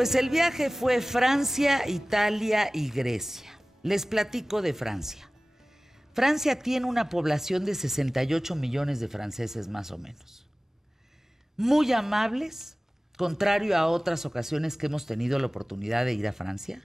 pues el viaje fue Francia, Italia y Grecia. Les platico de Francia. Francia tiene una población de 68 millones de franceses más o menos. Muy amables, contrario a otras ocasiones que hemos tenido la oportunidad de ir a Francia.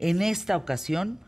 En esta ocasión,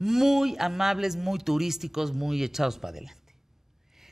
muy amables, muy turísticos, muy echados para adelante.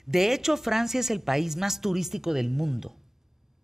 De hecho, Francia es el país más turístico del mundo.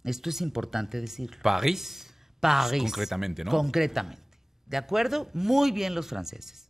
Esto es importante decirlo. París. París. Concretamente, ¿no? Concretamente. ¿De acuerdo? Muy bien los franceses.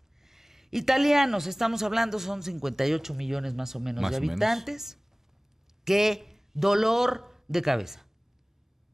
Italianos, estamos hablando, son 58 millones más o menos Más de menos. habitantes. Qué dolor de cabeza.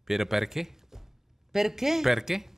¿Pero por qué? ¿Per qué? ¿Por qué?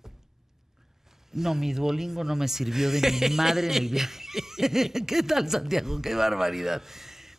No, mi Duolingo no me sirvió de mi madre en el viaje. ¿Qué tal, Santiago? ¡Qué barbaridad!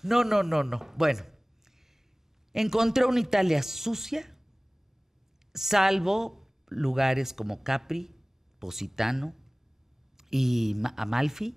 No, no, no, no. Bueno, encontré una Italia sucia, salvo lugares como Capri, Positano y Ma- Amalfi,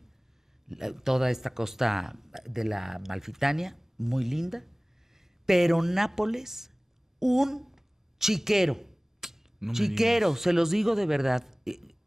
toda esta costa de la Malfitania, muy linda. Pero Nápoles, un chiquero. No Chiquero, se los digo de verdad.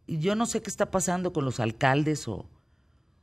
Yo no sé qué está pasando con los alcaldes o,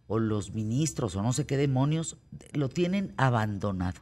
o los ministros o no sé qué demonios, lo tienen abandonado.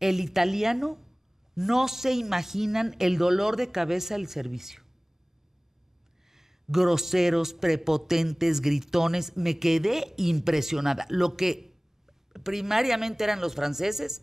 El italiano no se imaginan el dolor de cabeza del servicio. Groseros, prepotentes, gritones, me quedé impresionada. Lo que primariamente eran los franceses,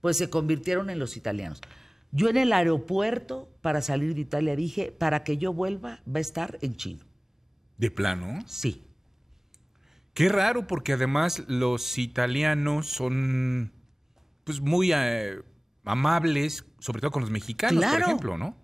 pues se convirtieron en los italianos. Yo en el aeropuerto para salir de Italia dije, para que yo vuelva va a estar en chino. ¿De plano? Sí. Qué raro, porque además los italianos son pues muy eh, amables, sobre todo con los mexicanos, por ejemplo, ¿no?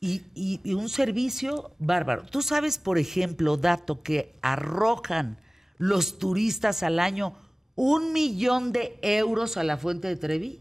Y, y- y un servicio bárbaro. Tú sabes, por ejemplo, dato que arrojan los turistas al año un millón de euros a la fuente de Trevi.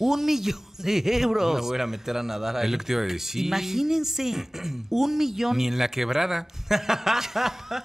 Un millón de Me euros. voy a ir a meter a nadar ahí. Es lo que te iba a decir. Imagínense, un millón. Ni en la quebrada.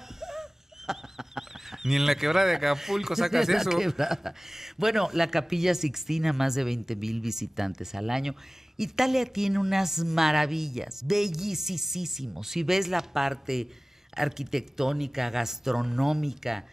Ni en la quebrada de Acapulco sacas La eso. quebrada. Bueno, la Capilla Sixtina, más de 20 mil visitantes al año. Italia tiene unas maravillas, bellísimos. Si ves la parte arquitectónica, gastronómica,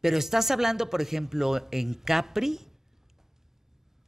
pero estás hablando, por ejemplo, en Capri,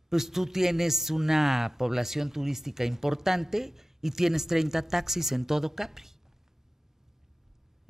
pues tú tienes una población turística importante y tienes 30 taxis en todo Capri.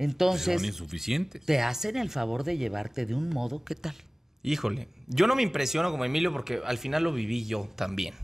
Entonces, Son insuficientes. te hacen el favor de llevarte de un modo, ¿qué tal? Híjole, yo no me impresiono como Emilio porque al final lo viví yo también.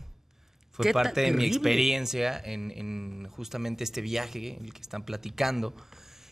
Fue ¿Qué tan parte de mi experiencia en, en justamente este viaje, el que están platicando.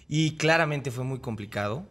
Y claramente fue muy complicado.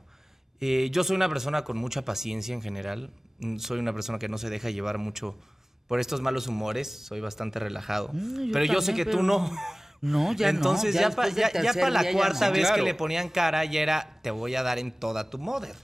Eh, yo soy una persona con mucha paciencia en general. Mm, Soy una persona que no se deja llevar mucho por estos malos humores. Soy bastante relajado. Mm, yo pero yo sé también, que tú no. No, ya no, Entonces ya ya, ya, para la cuarta no. vez Claro. que le ponían cara ya era te voy a dar en toda tu mother.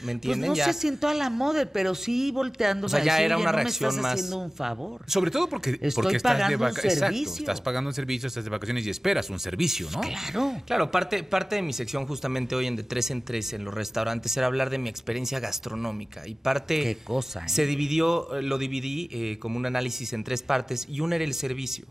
¿Me Pues entienden? no ya. se siento a la moda, pero sí volteando. O sea, ya era una no reacción me estás más- haciendo un favor. Sobre todo porque, Estoy porque estás de pagando un vacaciones. Exacto. Estás pagando un servicio, estás de vacaciones y esperas un servicio, ¿no? Claro. Claro, parte, parte de mi sección justamente hoy en De Tres en Tres en los restaurantes era hablar de mi experiencia gastronómica. Y parte Qué cosa, ¿eh? se dividió, eh, lo dividí eh, como un análisis en tres partes y una era el servicio.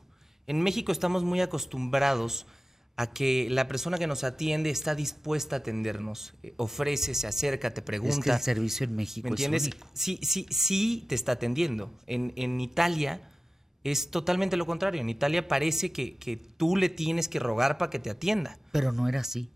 En México estamos muy acostumbrados a que la persona que nos atiende está dispuesta a atendernos, eh, ofrece, se acerca, te pregunta. Es que el servicio en México ¿Me entiendes? es único. Sí, sí, sí te está atendiendo. En, en Italia es totalmente lo contrario. En Italia parece que, que tú le tienes que rogar para que te atienda. Pero no era así.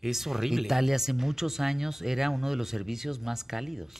Es horrible. Italia hace muchos años era uno de los servicios más cálidos.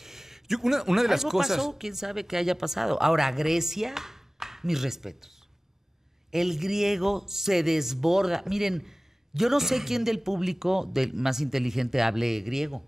Yo- una, una de las Algo cosas. pasó, quién sabe qué haya pasado. Ahora, Grecia, mis respetos. El griego se desborda. Miren, yo no sé quién del público del más inteligente hable griego.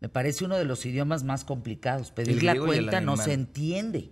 Me parece uno de los idiomas más complicados. Pedir la cuenta no se entiende.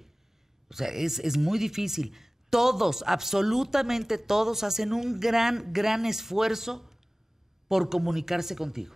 O sea, es, es muy difícil. Todos, absolutamente todos, hacen un gran, gran esfuerzo por comunicarse contigo.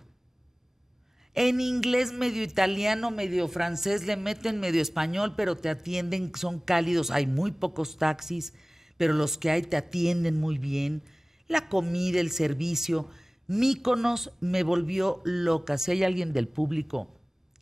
En inglés, medio italiano, medio francés, le meten medio español, pero te atienden, son cálidos. Hay muy pocos taxis, pero los que hay te atienden muy bien. La comida, el servicio. Míconos me volvió loca. Si hay alguien del público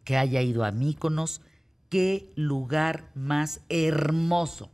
que haya ido a Míconos, qué lugar más hermoso.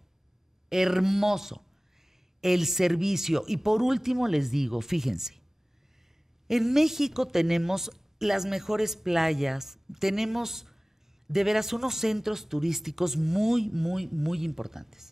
Hermoso. el servicio. Y por último les digo, fíjense, en México tenemos las mejores playas, tenemos de veras unos centros turísticos muy, muy, muy importantes.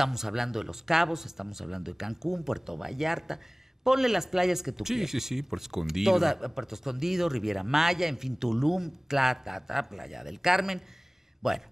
Estamos hablando de Los Cabos, estamos hablando de Cancún, Puerto Vallarta. Ponle las playas que tú Sí, quieras. sí, sí, por escondido. Toda, Puerto Escondido, Riviera Maya, en fin, Tulum, Tla, Playa del Carmen. Bueno,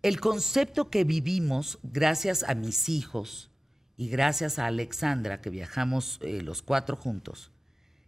el concepto que vivimos gracias a mis hijos y gracias a Alexandra, que viajamos eh, los cuatro juntos,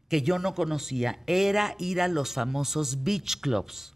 que yo no conocía, era ir a los famosos beach clubs.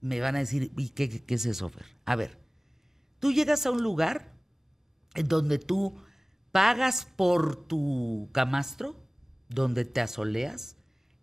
Me van a decir, ¿y qué, qué- qué es eso, Fer? A ver, tú llegas a un lugar en donde tú pagas por tu camastro, donde te asoleas,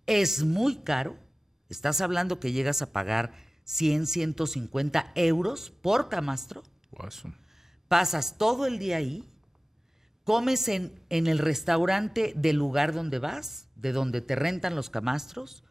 es muy caro. Estás hablando que llegas a pagar 100, 150 euros por camastro. Guaso. Pasas todo el día ahí, comes en, en el restaurante del lugar donde vas, de donde te rentan los camastros,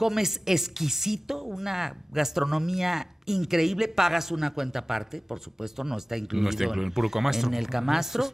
comes exquisito, una gastronomía increíble, pagas una cuenta aparte, por supuesto, no está incluido, está incluido en el puro camastro. en el camastro.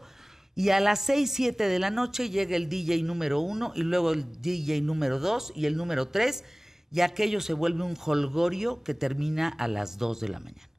Y a las 6, 7 de la noche llega el DJ número uno y luego el DJ número 2 y el número 3 y aquello se vuelve un holgorio que termina a las 2 de la mañana.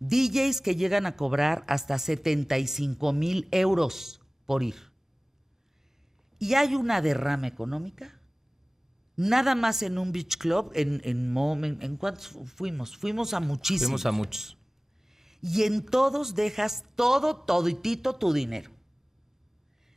DJs que llegan a cobrar hasta 75 mil euros por ir. Y hay una derrama económica. Nada más en un beach club, en, en, en, ¿en cuántos fu- fuimos? Fuimos a muchísimos. Fuimos a muchos. Y en todos dejas todo, toditito tu dinero.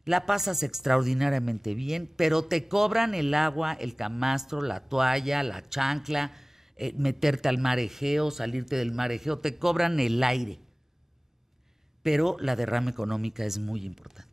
La pasas extraordinariamente bien, pero te cobran el agua, el camastro, la toalla, la chancla, eh, meterte al mar Egeo, salirte del mar Egeo, te cobran el aire. Pero la derrama económica es muy importante.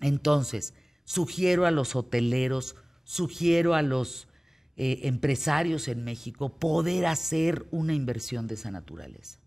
Entonces, sugiero a los hoteleros, sugiero a los eh, empresarios en México poder hacer una inversión de esa naturaleza.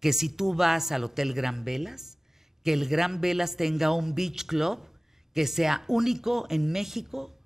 Que si tú vas al Hotel Gran Velas, que el Gran Velas tenga un beach club que sea único en México,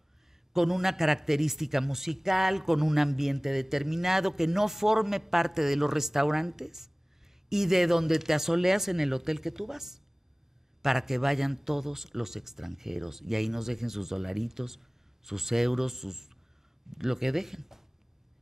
con una característica musical, con un ambiente determinado, que no forme parte de los restaurantes y de donde te asoleas en el hotel que tú vas, para que vayan todos los extranjeros y ahí nos dejen sus dolaritos, sus euros, sus lo que dejen.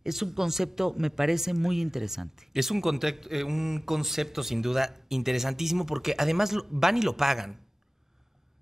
Es un concepto, me parece muy interesante. Es un, contec- eh, un concepto sin duda interesantísimo porque además lo- van y lo pagan.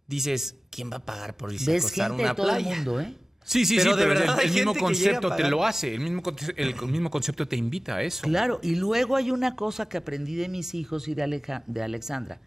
Dices, ¿quién va a pagar por irse Ves acostar a gente una de todo el mundo, ¿eh? Sí, sí, Pero sí, de pero el- verdad el, mismo concepto te lo hace. El mismo, el mismo concepto te invita a eso. Claro, y luego hay una cosa que aprendí de mis hijos y de, Aleja- de Alexandra,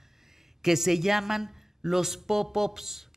que se llaman los pop-ups.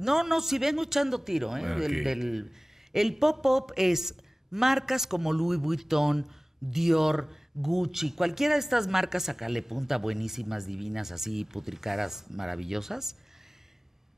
No, no, si vengo echando tiro. ¿eh? Ok. Del- del- el pop-up es marcas como Louis Vuitton, Dior, Gucci, cualquiera de estas marcas, sacale punta, buenísimas, divinas, así, putricaras, maravillosas,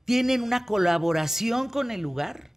tienen una colaboración con el lugar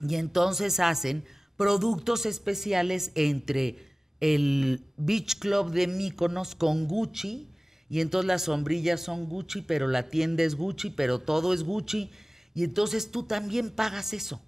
y entonces hacen productos especiales entre el Beach Club de Mykonos con Gucci. Y entonces las sombrillas son Gucci, pero la tienda es Gucci, pero todo es Gucci. Y entonces tú también pagas eso.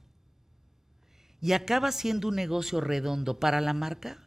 Y acaba siendo un negocio redondo para la marca,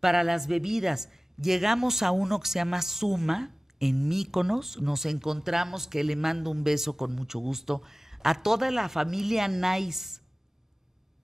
para las bebidas. Llegamos a uno que se llama Suma en Míconos. Nos encontramos que le mando un beso con mucho gusto a toda la familia Nice,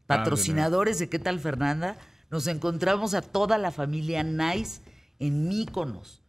patrocinadores de ¿Qué tal Fernanda? Nos encontramos a toda la familia Nice en Míconos,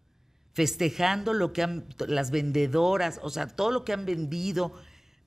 festejando lo que han, las vendedoras, o sea, todo lo que han vendido,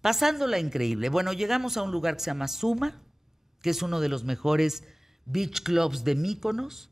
pasándola increíble. Bueno, llegamos a un lugar que se llama Suma, que es uno de los mejores beach clubs de Míconos,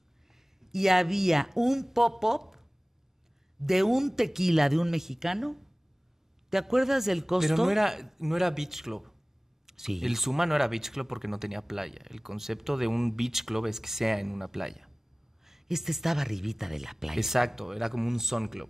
y había un pop-up de un tequila de un mexicano. ¿Te acuerdas del costo? Pero no era, no era Beach Club. Sí. El Suma no era Beach Club porque no tenía playa. El concepto de un Beach Club es que sea en una playa. Este estaba arribita de la playa. Exacto, era como un Sun Club.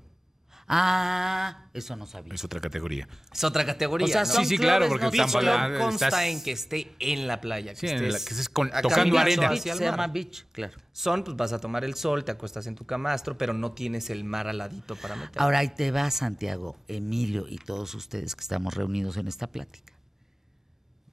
Ah, eso no sabía. Es otra categoría. Es otra categoría. O sea, ¿no? Sí, sí, claro, porque no Beach Club consta estás- en que esté en la playa. Que Sí, en la- estés que estés con- tocando arena. Beach, hacia el se llama beach, claro. Son, pues vas a tomar el sol, te acuestas en tu camastro, pero no tienes el mar al ladito para meter. Ahora ahí te va Santiago, Emilio y todos ustedes que estamos reunidos en esta plática.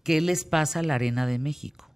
¿Qué les pasa a la Arena de México?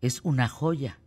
Es una joya.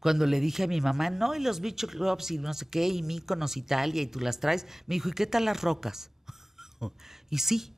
Cuando le dije a mi mamá, no, y los beach clubs y no sé qué, y Míconos, Italia, y tú las traes, me dijo, ¿y qué tal las rocas? y sí.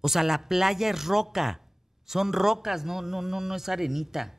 O sea, la playa es roca. Son rocas, no, no, no, no es arenita.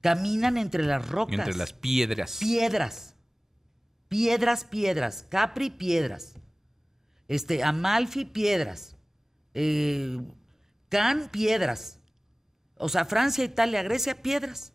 Caminan entre las rocas. Entre las piedras. Piedras. Piedras, piedras. Capri, piedras. Este, Amalfi, piedras. Eh, Can, piedras. O sea, Francia, Italia, Grecia, piedras.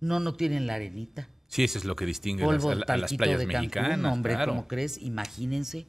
No, no tienen la arenita. Sí, eso es lo que distingue a las, Polvo, a las playas de Cancún, mexicanas. hombre, claro. ¿cómo crees? Imagínense.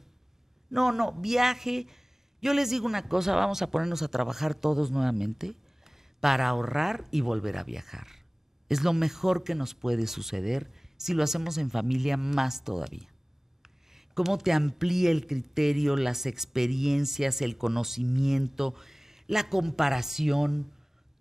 No, no, viaje. Yo les digo una cosa, vamos a ponernos a trabajar todos nuevamente para ahorrar y volver a viajar. Es lo mejor que nos puede suceder si lo hacemos en familia más todavía. Cómo te amplía el criterio, las experiencias, el conocimiento, la comparación,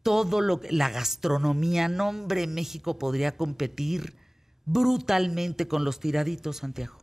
todo lo que la gastronomía, no hombre, México podría competir brutalmente con los tiraditos, Santiago.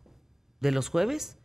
De los jueves,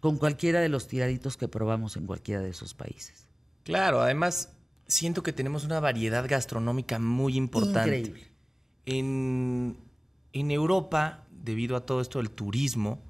con cualquiera de los tiraditos que probamos en cualquiera de esos países. Claro, además siento que tenemos una variedad gastronómica muy importante. Increíble. En, en Europa, debido a todo esto del turismo,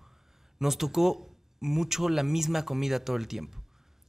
nos tocó mucho la misma comida todo el tiempo.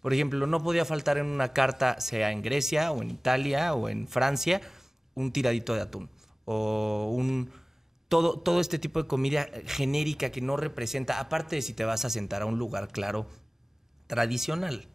Por ejemplo, no podía faltar en una carta, sea en Grecia o en Italia o en Francia, un tiradito de atún o un todo, todo este tipo de comida genérica que no representa, aparte de si te vas a sentar a un lugar, claro, tradicional.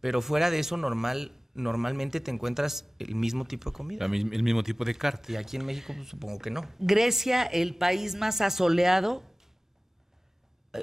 Pero fuera de eso, normal, normalmente te encuentras el mismo tipo de comida. El mismo tipo de carta. Y aquí en México, pues, supongo que no. Grecia, el país más asoleado,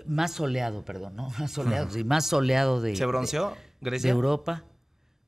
más soleado, perdón, no, más soleado, sí, más soleado de, ¿Se bronceó de Grecia? Europa.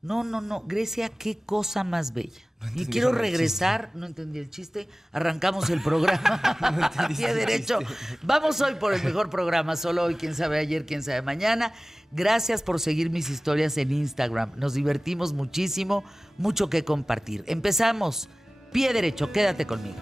No, no, no, Grecia, qué cosa más bella. y quiero regresar, no entendí el chiste, arrancamos el programa a pie derecho. Vamos hoy por el mejor programa, solo hoy, quién sabe ayer, quién sabe mañana. Gracias por seguir mis historias en Instagram. Nos divertimos muchísimo, mucho que compartir. Empezamos, pie derecho, quédate conmigo.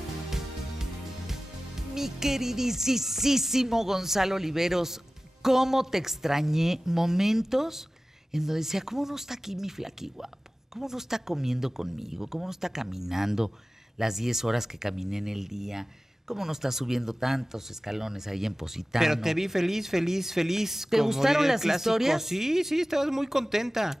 Queridísimo Gonzalo Oliveros, ¿cómo te extrañé? Momentos en donde decía, ¿cómo no está aquí mi flaqui guapo? ¿Cómo no está comiendo conmigo? ¿Cómo no está caminando las 10 horas que caminé en el día? ¿Cómo no está subiendo tantos escalones ahí en Positano? Pero te vi feliz, feliz, feliz. ¿Te como gustaron las clásico. historias? Sí, sí, estabas muy contenta.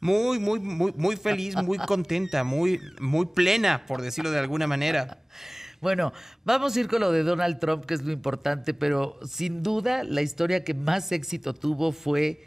Muy, muy, muy, muy feliz, muy contenta, muy, muy plena, por decirlo de alguna manera. Bueno, vamos a ir con lo de Donald Trump, que es lo importante, pero sin duda la historia que más éxito tuvo fue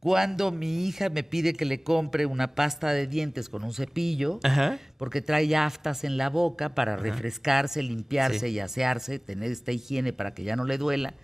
cuando mi hija me pide que le compre una pasta de dientes con un cepillo, Ajá. porque trae aftas en la boca para refrescarse, limpiarse Sí. y asearse, tener esta higiene para que ya no le duela.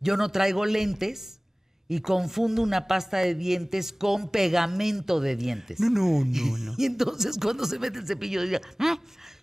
Yo no traigo lentes y confundo una pasta de dientes con pegamento de dientes. No, no, no, no. Y entonces cuando se mete el cepillo, diga, "Mm",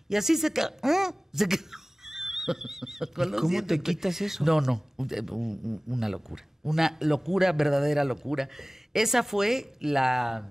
y así se. Con los ¿Cómo te quitas eso? No, no, un- un- una locura. Una locura, verdadera locura. Esa fue la,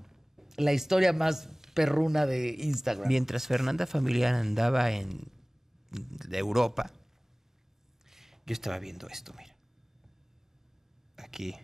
la historia más perruna de Instagram. Mientras Fernanda Familiar andaba en de Europa, yo estaba viendo esto, mira. Aquí.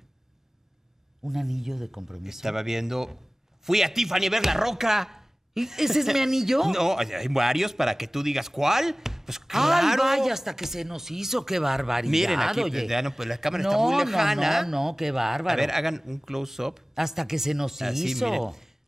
Un anillo de compromiso. Estaba viendo. Fui a Tiffany a ver la roca. ¿Y ¿Ese es mi anillo? No, hay varios para que tú digas cuál. Pues Ay, claro. vaya, hasta que se nos hizo, qué barbaridad. Miren aquí, oye. ya no, pues la cámara no, está muy no, lejana. No, no, qué bárbaro. A ver, hagan un close-up. hasta que se nos Así, hizo. miren.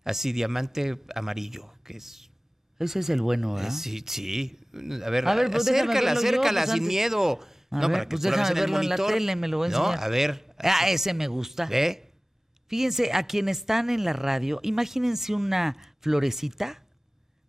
Así, diamante amarillo, que es. Ese es el bueno, ¿verdad? eh, sí, sí. A ver, A ver, pues acércala, yo, acércala, pues, sin antes. miedo. A no, ver, para que pues déjame en el verlo en la tele, me lo voy a No, enseñar. a ver. Ah, ese me gusta. ¿Ve? Fíjense, a quienes están en la radio, imagínense una florecita,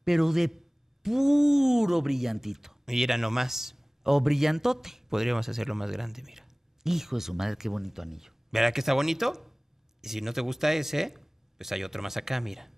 pero de puro brillantito. Mira nomás. O brillantote. Podríamos hacerlo más grande, mira. Hijo de su madre, qué bonito anillo. ¿Verdad que está bonito? Y si no te gusta ese, pues hay otro más acá, mira.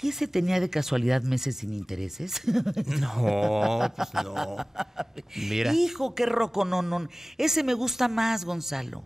¿Y ese tenía de casualidad meses sin intereses? No, pues no. Mira. Hijo, qué roco, no, no. Ese me gusta más, Gonzalo.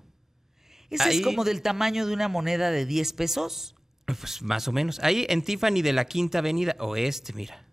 Ese Ahí- es como del tamaño de una moneda de 10 pesos. Pues más o menos. Ahí en Tiffany de la Quinta Avenida Oeste, mira.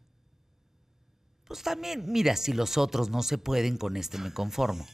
Pues también, mira, si los otros no se pueden, con este me conformo.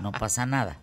No pasa nada.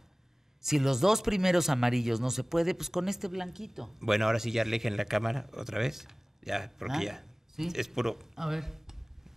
Si los dos primeros amarillos no se puede, pues con este blanquito. Bueno, ahora sí ya alejen la cámara otra vez. Ya, porque Ah, ya. sí. Es puro. A ver.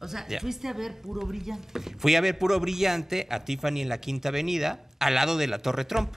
O sea, Ya. fuiste a ver puro brillante. Fui a ver puro brillante a Tiffany en la Quinta Avenida, al lado de la Torre Trump,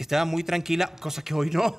que estaba muy tranquila, cosa que hoy no.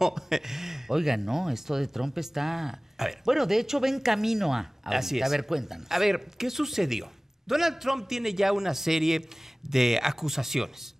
Oiga, no, esto de Trump está. A ver. Bueno, de hecho, ven camino a. ahorita. Así es. A ver, cuéntanos. A ver, ¿qué sucedió? Donald Trump tiene ya una serie de acusaciones.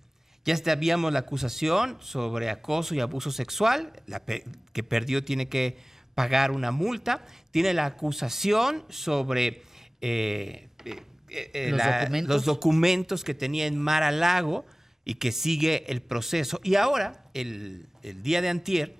Ya sabíamos la acusación sobre acoso y abuso sexual, la pe- que perdió tiene que pagar una multa. Tiene la acusación sobre eh, eh, eh, ¿Los la- documentos? los documentos que tenía en Mar a Lago y que sigue el proceso. Y ahora, el, día de antier,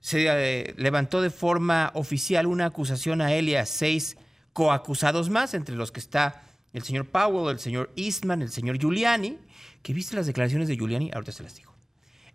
se eh, levantó de forma oficial una acusación a él y a seis coacusados más, entre los que está el señor Powell, el señor Eastman, el señor Giuliani, que viste las declaraciones de Giuliani, ahorita se las digo,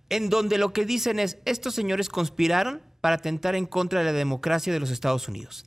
en donde lo que dicen es, estos señores conspiraron para atentar en contra de la democracia de los Estados Unidos,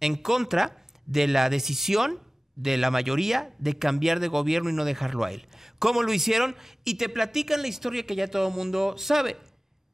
en contra de la decisión de la mayoría de cambiar de gobierno y no dejarlo a él. ¿Cómo lo hicieron? Y te platican la historia que ya todo el mundo sabe.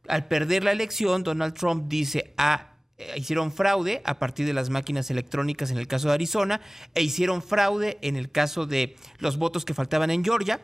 Al perder la elección, Donald Trump dice, ah, eh, hicieron fraude a partir de las máquinas electrónicas en el caso de Arizona, e hicieron fraude en el caso de los votos que faltaban en Georgia,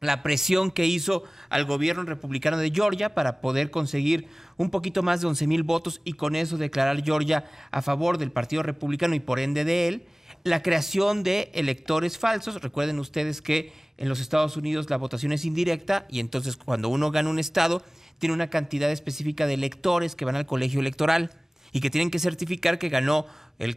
la presión que hizo al gobierno republicano de Georgia para poder conseguir un poquito más de 11 mil votos y con eso declarar Georgia a favor del Partido Republicano y por ende de él. La creación de electores falsos. Recuerden ustedes que en los Estados Unidos la votación es indirecta y entonces cuando uno gana un estado tiene una cantidad específica de electores que van al colegio electoral y que tienen que certificar que ganó el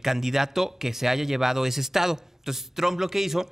candidato que se haya llevado ese estado. Entonces Trump lo que hizo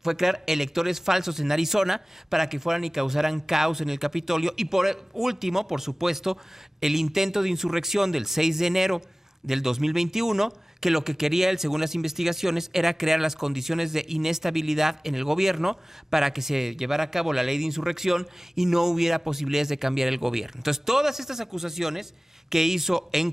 fue crear electores falsos en Arizona para que fueran y causaran caos en el Capitolio. Y por último, por supuesto, el intento de insurrección del 6 de enero del 2021, que lo que quería él, según las investigaciones, era crear las condiciones de inestabilidad en el gobierno para que se llevara a cabo la ley de insurrección y no hubiera posibilidades de cambiar el gobierno. Entonces, todas estas acusaciones que hizo en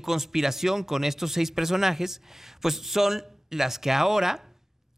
conspiración con estos seis personajes, pues son las que ahora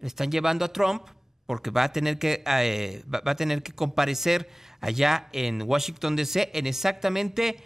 están llevando a Trump porque va a tener que, eh, va, a tener que comparecer allá en Washington, D.C. en exactamente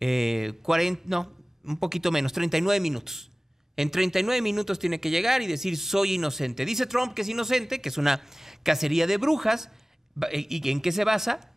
eh, 40, no, un poquito menos, 39 minutos. En 39 minutos tiene que llegar y decir soy inocente. Dice Trump que es inocente, que es una cacería de brujas. Ba- ¿Y en qué se basa?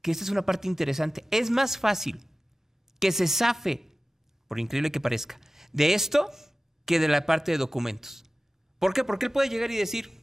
Que esta es una parte interesante. Es más fácil que se zafe, por increíble que parezca, de esto que de la parte de documentos. ¿Por qué? Porque él puede llegar y decir,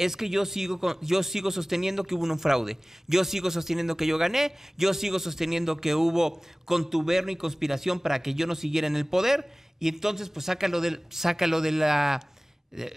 es que yo sigo, yo sigo sosteniendo que hubo un fraude, yo sigo sosteniendo que yo gané, yo sigo sosteniendo que hubo contubernio y conspiración para que yo no siguiera en el poder, y entonces pues sácalo del, sácalo de la,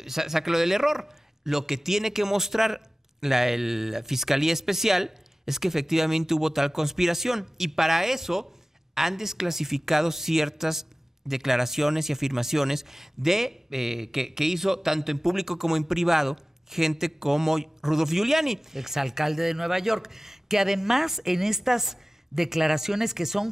sá- sácalo del error. Lo que tiene que mostrar la, Fiscalía Especial es que efectivamente hubo tal conspiración, y para eso han desclasificado ciertas declaraciones y afirmaciones de, eh, que hizo tanto en público como en privado gente como Rudolf Giuliani. exalcalde de Nueva York, que además en estas declaraciones que son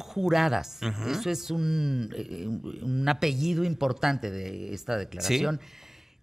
juradas, eso es un, eh, un apellido importante de esta declaración,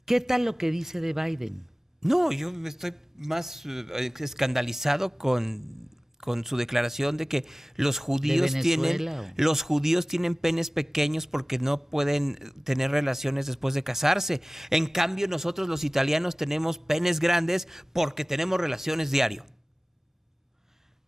¿qué tal lo que dice de Biden? No, yo estoy más eh, escandalizado con, con su declaración de que los judíos tienen o? los judíos tienen penes pequeños porque no pueden tener relaciones después de casarse. En cambio, nosotros los italianos tenemos penes grandes porque tenemos relaciones diario.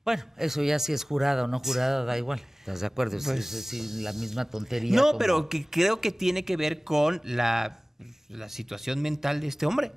Bueno, eso ya si es jurada o no jurada, da igual. ¿Estás de acuerdo? Es- Pues- es, es la misma tontería. No, como- pero que creo que tiene que ver con la, la situación mental de este hombre.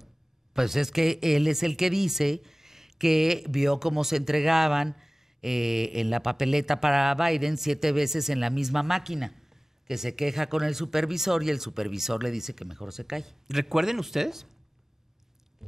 Pues es que él es el que dice que vio cómo se entregaban eh, en la papeleta para Biden siete veces en la misma máquina, que se queja con el supervisor y el supervisor le dice que mejor se calle. ¿Recuerden ustedes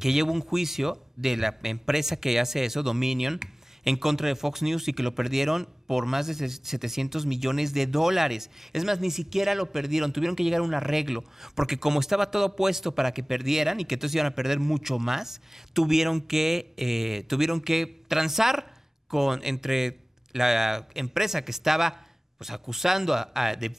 que lleva un juicio de la empresa que hace eso, Dominion, en contra de Fox News y que lo perdieron por más de 700 millones de dólares? Es más, ni siquiera lo perdieron, tuvieron que llegar a un arreglo, porque como estaba todo puesto para que perdieran y que entonces iban a perder mucho más, tuvieron que, eh, tuvieron que transar con, entre la empresa que estaba pues, acusando a- a- de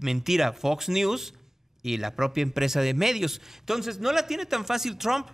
mentira a Fox News y la propia empresa de medios. Entonces, no la tiene tan fácil Trump.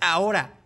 Ahora,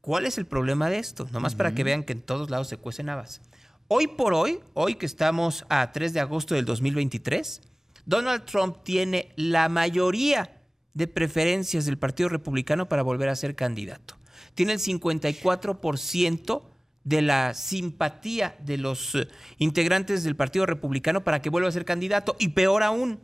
¿cuál es el problema de esto? Nomás para que vean que en todos lados se cuecen habas. Hoy por hoy, hoy que estamos a 3 de agosto del 2023, Donald Trump tiene la mayoría de preferencias del Partido Republicano para volver a ser candidato. Tiene el 54% de la simpatía de los eh, integrantes del Partido Republicano para que vuelva a ser candidato. Y peor aún,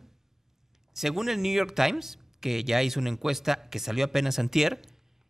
según el New York Times, que ya hizo una encuesta que salió apenas antier,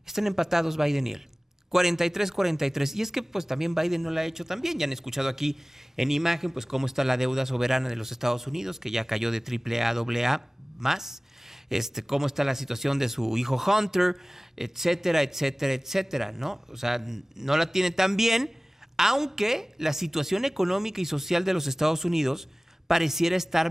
están empatados Biden y él. 43-43. Y es que pues también Biden no la ha hecho tan bien. Ya han escuchado aquí en imagen pues cómo está la deuda soberana de los Estados Unidos, que ya cayó de triple A a más. Este, cómo está la situación de su hijo Hunter, etcétera, etcétera, etcétera, ¿no? O sea, no la tiene tan bien, aunque la situación económica y social de los Estados Unidos pareciera estar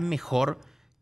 mejor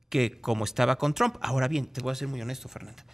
que como estaba con Trump. Ahora bien, te voy a ser muy honesto, Fernanda.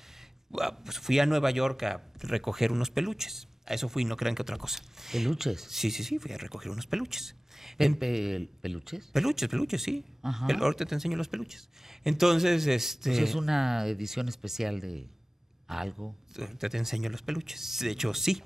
Pues fui a Nueva York a recoger unos peluches. A eso fui, no crean que otra cosa. ¿Peluches? Sí, sí, sí, fui a recoger unos peluches. ¿Peluches? Peluches, peluches, sí. Ajá. ahorita te enseño los peluches. Entonces, este... Pues es una edición especial de algo. Ahorita te enseño los peluches. De hecho, sí.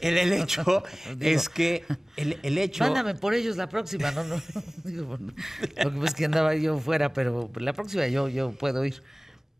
El, hecho es que... El, hecho... Mándame por ellos la próxima, no, no. lo que pasa es que andaba yo fuera, pero la próxima yo, yo puedo ir.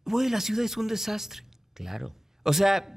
Güey, la ciudad es un desastre. Claro. O sea,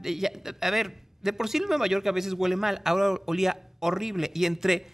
a ver, de por sí Nueva York a veces huele mal, ahora olía horrible. Y entre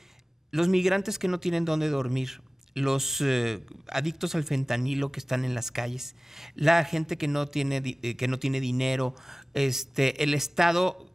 los migrantes que no tienen dónde dormir, los eh, adictos al fentanilo que están en las calles, la gente que no tiene, eh, que no tiene dinero, este, el Estado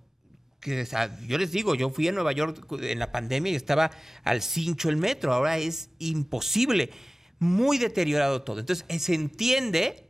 que, yo les digo, yo fui a Nueva York en la pandemia y estaba al cincho el metro, ahora es imposible, muy deteriorado todo. Entonces, eh, se entiende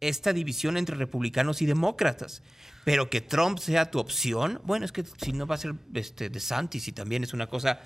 esta división entre republicanos y demócratas. Pero que Trump sea tu opción, bueno, es que si no va a ser este, de Santis y también es una cosa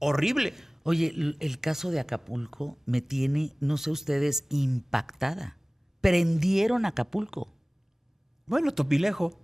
horrible. Oye, el caso de Acapulco me tiene, no sé ustedes, impactada. Prendieron Acapulco. Bueno, Topilejo.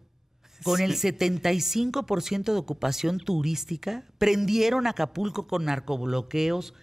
Con el 75% de ocupación turística, prendieron Acapulco con narcobloqueos.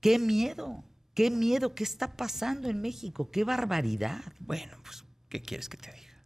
¡Qué miedo! ¡Qué miedo! ¿Qué está pasando en México? ¡Qué barbaridad! Bueno, pues, ¿qué quieres que te diga?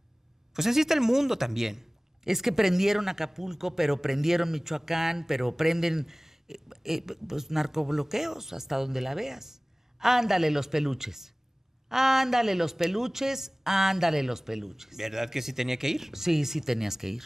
Pues así está el mundo también. Es que prendieron Acapulco, pero prendieron Michoacán, pero prenden eh, eh, pues, narcobloqueos hasta donde la veas. Ándale los peluches. Ándale los peluches, ándale los peluches. ¿Verdad que sí tenía que ir? Sí, sí tenías que ir.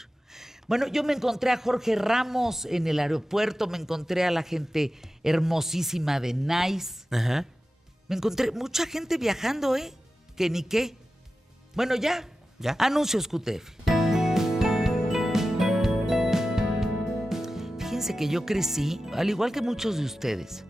Bueno, yo me encontré a Jorge Ramos en el aeropuerto, me encontré a la gente hermosísima de Nice. Ajá. Me encontré mucha gente viajando, ¿eh? Que ni qué. Bueno, ya, ¿Ya? Anuncios QTF. Fíjense que yo crecí, al igual que muchos de ustedes,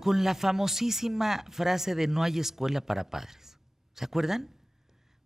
con la famosísima frase de no hay escuela para padres. ¿Se acuerdan?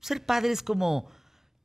Ser padre es como,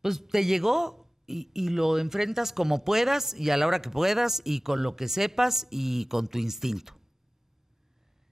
pues te llegó y, lo enfrentas como puedas y a la hora que puedas y con lo que sepas y con tu instinto.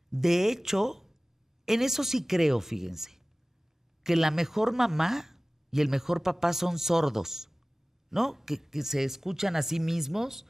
De hecho, en eso sí creo, fíjense, que la mejor mamá y el mejor papá son sordos, ¿no? Que, se escuchan a sí mismos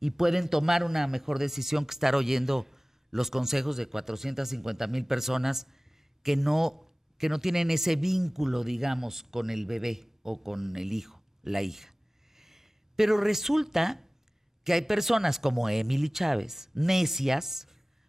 y pueden tomar una mejor decisión que estar oyendo los consejos de 450 mil personas que no, que no tienen ese vínculo, digamos, con el bebé o con el hijo, la hija. Pero resulta que hay personas como Emily Chávez, necias,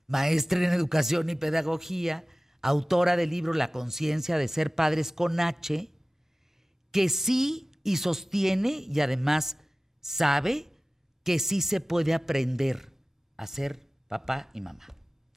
maestra en educación y pedagogía, autora del libro La conciencia de ser padres con H, que sí y sostiene y además sabe que sí se puede aprender a ser papá y mamá.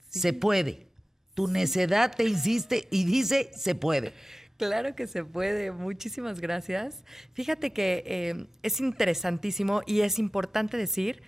Se puede. Tu necedad te insiste y dice, se puede. Claro que se puede. Muchísimas gracias. Fíjate que eh, es interesantísimo y es importante decir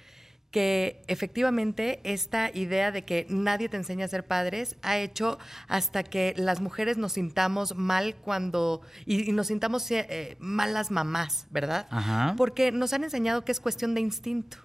que efectivamente esta idea de que nadie te enseña a ser padres ha hecho hasta que las mujeres nos sintamos mal cuando y, nos sintamos eh, malas mamás, ¿verdad? Porque nos han enseñado que es cuestión de instinto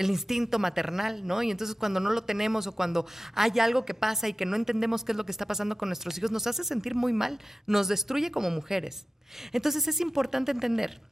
el instinto maternal, ¿no? Y entonces cuando no lo tenemos o cuando hay algo que pasa y que no entendemos qué es lo que está pasando con nuestros hijos, nos hace sentir muy mal, nos destruye como mujeres. Entonces es importante entender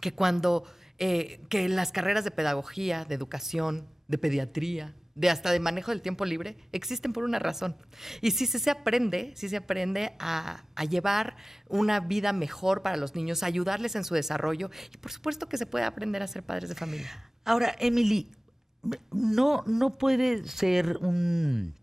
que cuando eh, que las carreras de pedagogía, de educación, de pediatría, de hasta de manejo del tiempo libre, existen por una razón. Y si se, aprende, si se aprende a, a, llevar una vida mejor para los niños, a ayudarles en su desarrollo, y por supuesto que se puede aprender a ser padres de familia. Ahora, Emily, no, no puede ser un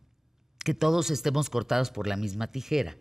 que todos estemos cortados por la misma tijera.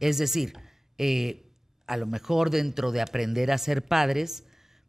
Es decir, eh, a lo mejor dentro de aprender a ser padres,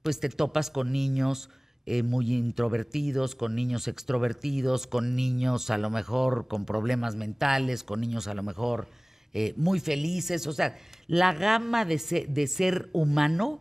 pues te topas con niños eh, muy introvertidos, con niños extrovertidos, con niños a lo mejor con problemas mentales, con niños a lo mejor eh, muy felices. O sea, la gama de de ser humano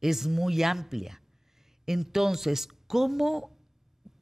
es muy amplia. Entonces, ¿cómo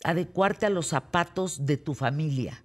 adecuarte a los zapatos de tu familia?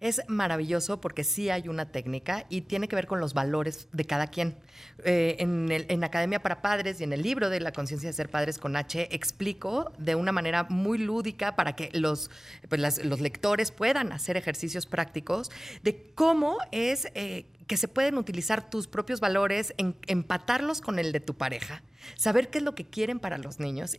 Es maravilloso porque sí hay una técnica y tiene que ver con los valores de cada quien. Eh, en, en, Academia para Padres y en el libro de La conciencia de ser padres con H explico de una manera muy lúdica para que los, pues los lectores puedan hacer ejercicios prácticos de cómo es... Eh, que se pueden utilizar tus propios valores, en, empatarlos con el de tu pareja, saber qué es lo que quieren para los niños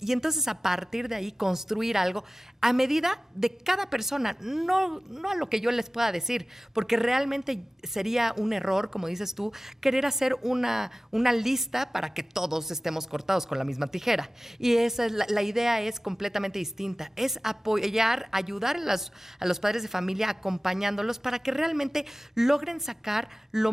y entonces a partir de ahí construir algo a medida de cada persona, no, no a lo que yo les pueda decir, porque realmente sería un error, como dices tú, querer hacer una, una lista para que todos estemos cortados con la misma tijera. Y esa es la, idea es completamente distinta, es apoyar, ayudar a, a los padres de familia acompañándolos para que realmente logren sacar lo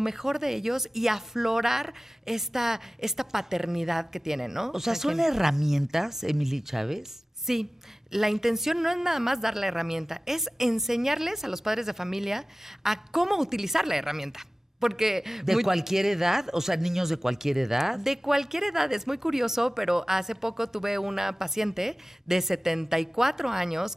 mejor de ellos y aflorar esta, esta paternidad que tienen, ¿no? O sea, ¿son herramientas, Emily Chávez? Sí, la intención no es nada más dar la herramienta, es enseñarles a los padres de familia a cómo utilizar la herramienta. Porque ¿De cualquier edad? O sea, niños de cualquier edad. De cualquier edad, es muy curioso, pero hace poco tuve una paciente de 74 años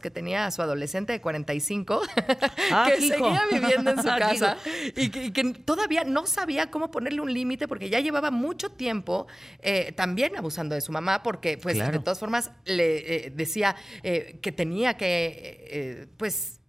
que tenía a su adolescente de 45 ah, que seguía viviendo en su ah, casa y que, todavía no sabía cómo ponerle un límite porque ya llevaba mucho tiempo eh, también abusando de su mamá porque pues de todas formas le eh, decía eh, que tenía que pues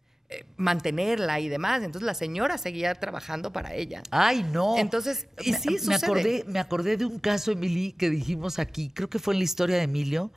mantenerla y demás. Entonces la señora seguía trabajando para ella. Ay, no. Entonces, y sí, me, acordé, me acordé de un caso, Emily, que dijimos aquí, creo que fue en la historia de Emilio,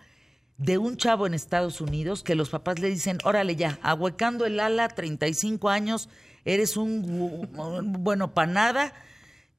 de un chavo en Estados Unidos que los papás le dicen, órale ya, ahuecando el ala, 35 años, eres un, bueno para nada,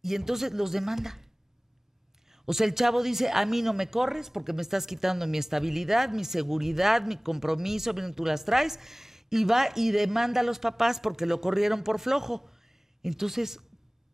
y entonces los demanda. O sea, el chavo dice, a mí no me corres porque me estás quitando mi estabilidad, mi seguridad, mi compromiso, tú las traes y va y demanda a los papás porque lo corrieron por flojo. Entonces,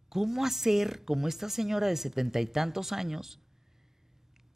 ¿cómo hacer, como esta señora de setenta y tantos años,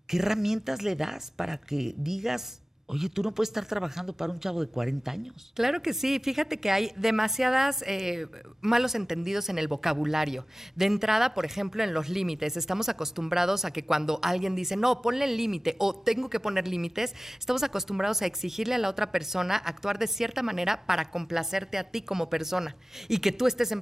qué herramientas le das para que digas, Oye, tú no puedes estar trabajando para un chavo de 40 años. Claro que sí. Fíjate que hay demasiadas eh, malos entendidos en el vocabulario. De entrada, por ejemplo, en los límites. Estamos acostumbrados a que cuando alguien dice, no, ponle el límite o tengo que poner límites, estamos acostumbrados a exigirle a la otra persona actuar de cierta manera para complacerte a ti como persona y que tú estés en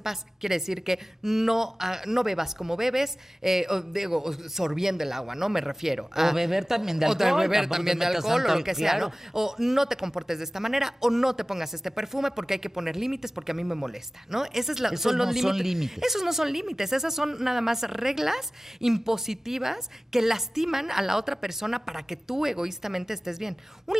paz. Quiere decir que no, ah, no bebas como bebes, eh, o, digo, sorbiendo el agua, ¿no? Me refiero. A, o beber también de alcohol. O beber también de alcohol o lo que sea. O no te comportes de esta manera, o no te pongas este perfume porque hay que poner límites porque a mí me molesta, ¿no? La, Esos son los límites. Esos no son límites, esas son nada más reglas impositivas que lastiman a la otra persona para que tú egoístamente estés bien. Un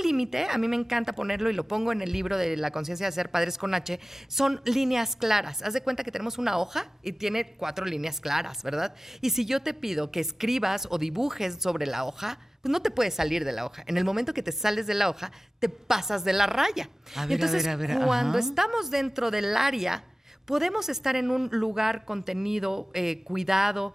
límite, a mí me encanta ponerlo y lo pongo en el libro de la conciencia de ser padres con H, son líneas claras. Haz de cuenta que tenemos una hoja y tiene cuatro líneas claras, ¿verdad? Y si yo te pido que escribas o dibujes sobre la hoja, pues no te puedes salir de la hoja. En el momento que te sales de la hoja, te pasas de la raya. Entonces, cuando estamos dentro del área, podemos estar en un lugar contenido, eh, cuidado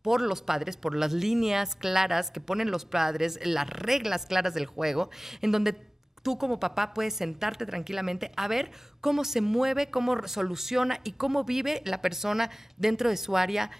por los padres, por las líneas claras que ponen los padres, las reglas claras del juego, en donde tú como papá puedes sentarte tranquilamente a ver cómo se mueve, cómo soluciona y cómo vive la persona dentro de su área.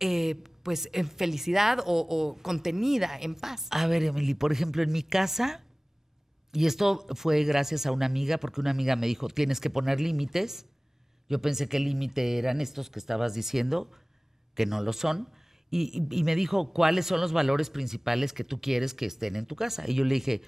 Eh, pues en felicidad o, contenida, en paz. A ver, Emily, por ejemplo, en mi casa, y esto fue gracias a una amiga, porque una amiga me dijo, tienes que poner límites. Yo pensé que el límite eran estos que estabas diciendo, que no lo son. Y, y, me dijo, ¿cuáles son los valores principales que tú quieres que estén en tu casa? Y yo le dije,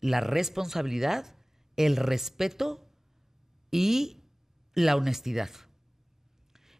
la responsabilidad, el respeto y la honestidad.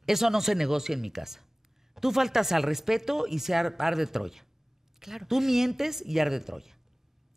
Eso no se negocia en mi casa. Tú faltas al respeto y se arde Troya. Claro. Tú mientes y arde Troya.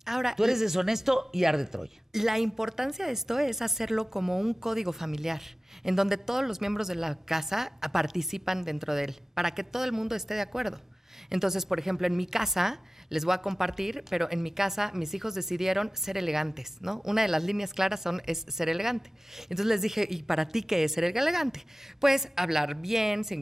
Ahora, Tú eres deshonesto y arde Troya. La importancia de esto es hacerlo como un código familiar, en donde todos los miembros de la casa participan dentro de él, para que todo el mundo esté de acuerdo. Entonces, por ejemplo, en mi casa, les voy a compartir, pero en mi casa mis hijos decidieron ser elegantes, ¿no? Una de las líneas claras son, es ser elegante. Entonces les dije, ¿y para ti qué es ser elegante? Pues hablar bien, sin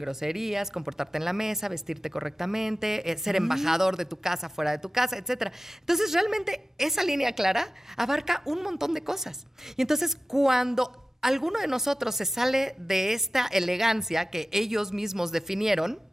groserías, comportarte en la mesa, vestirte correctamente, eh, ser embajador de tu casa, fuera de tu casa, etc. Entonces, realmente esa línea clara abarca un montón de cosas. Y entonces, cuando alguno de nosotros se sale de esta elegancia que ellos mismos definieron,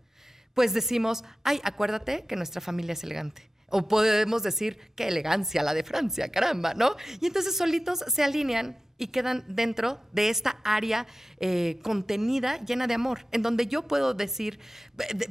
pues decimos, ay, acuérdate que nuestra familia es elegante. O podemos decir, qué elegancia la de Francia, caramba, ¿no? Y entonces solitos se alinean y quedan dentro de esta área eh, contenida, llena de amor, en donde yo puedo decir,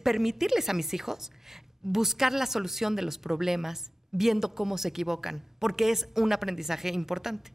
permitirles a mis hijos buscar la solución de los problemas, viendo cómo se equivocan, porque es un aprendizaje importante.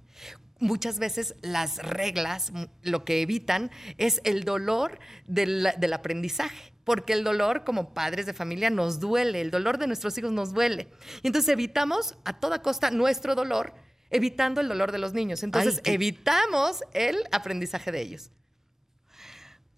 Muchas veces las reglas lo que evitan es el dolor del, del aprendizaje porque el dolor como padres de familia nos duele, el dolor de nuestros hijos nos duele. Y entonces evitamos a toda costa nuestro dolor, evitando el dolor de los niños. Entonces evitamos el aprendizaje de ellos.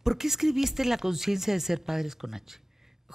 ¿Por qué escribiste La conciencia de ser padres con H?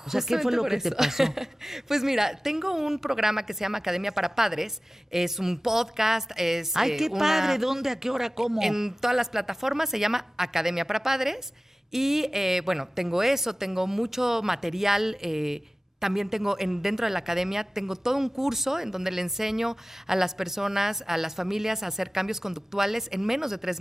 O sea, ¿qué fue lo que te pasó? pues mira, tengo un programa que se llama Academia para Padres. Es un podcast, es. ¡Ay, qué eh, padre! ¿Dónde? ¿A qué hora? ¿Cómo? En todas las plataformas se llama Academia para Padres. Y eh, bueno, tengo eso, tengo mucho material. Eh, también tengo en, dentro de la academia, tengo todo un curso en donde le enseño a las personas, a las familias a hacer cambios conductuales en menos de tres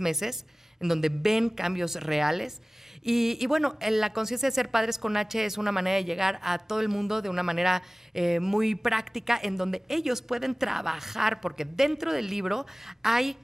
meses, en donde ven cambios reales. Y, bueno, la conciencia de ser padres con H es una manera de llegar a todo el mundo de una manera eh, muy práctica, en donde ellos pueden trabajar, porque dentro del libro hay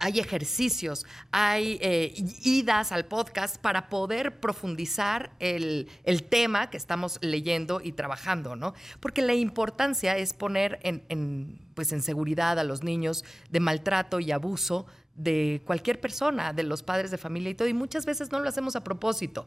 hay ejercicios, hay eh, idas al podcast para poder profundizar el, tema que estamos leyendo y trabajando, ¿no? Porque la importancia es poner en, pues en seguridad a los niños de maltrato y abuso de cualquier persona, de los padres de familia y todo, y muchas veces no lo hacemos a propósito,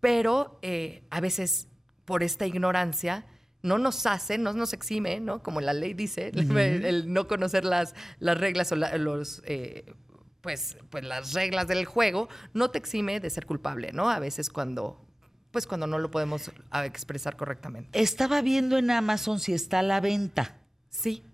pero eh, a veces por esta ignorancia no nos hace, no nos exime, ¿no? Como la ley dice, el, no conocer las, las reglas o los, eh, pues, pues las reglas del juego, no te exime de ser culpable, ¿no? A veces cuando, pues cuando no lo podemos ah, expresar correctamente. Estaba viendo en Amazon si está a la venta. Sí.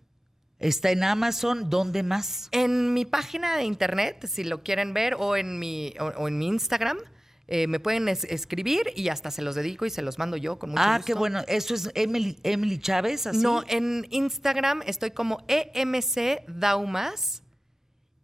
Está en Amazon, ¿dónde más? En mi página de internet, si lo quieren ver, o en mi, o en mi Instagram, eh, me pueden escribir y hasta se los dedico y se los mando yo con mucho ah, gusto. Ah, qué bueno. ¿Eso es Emily, Emily Chávez? ¿así? No, en Instagram estoy como EMC Daumas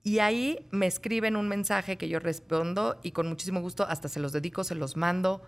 y ahí me escriben un mensaje que yo respondo y con muchísimo gusto hasta se los dedico, se los mando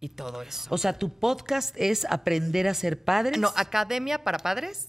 y todo eso. O sea, tu podcast es Aprender a ser padres. No, Academia para Padres.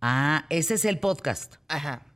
Ah, ese es el podcast. Ajá.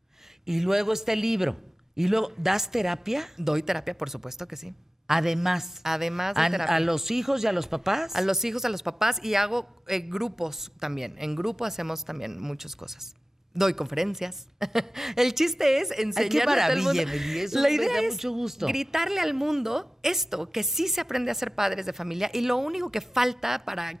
Y luego está el libro. ¿Y luego das terapia? Doy terapia, por supuesto que sí. Además. Además de a, terapia. ¿A los hijos y a los papás? A los hijos, a los papás y hago eh, grupos también. En grupo hacemos también muchas cosas. Doy conferencias. el chiste es enseñarle a todo el mundo. Eso La idea me da es mucho gusto. gritarle al mundo esto, que sí se aprende a ser padres de familia y lo único que falta para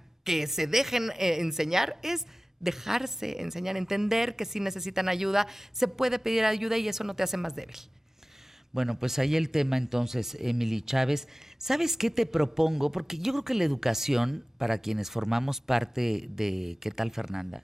que se dejen eh, enseñar es dejarse enseñar, entender que si necesitan ayuda, se puede pedir ayuda y eso no te hace más débil. Bueno, pues ahí el tema entonces, Emily Chávez. ¿Sabes qué te propongo? Porque yo creo que la educación, para quienes formamos parte de ¿Qué tal Fernanda?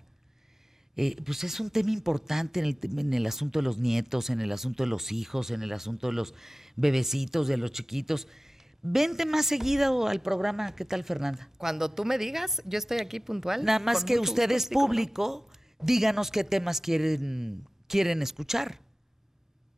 Eh, pues es un tema importante en el, en el asunto de los nietos, en el asunto de los hijos, en el asunto de los bebecitos, de los chiquitos. Vente más seguido al programa. ¿Qué tal, Fernanda? Cuando tú me digas, yo estoy aquí puntual. Nada más que usted es público, díganos qué temas quieren, quieren escuchar.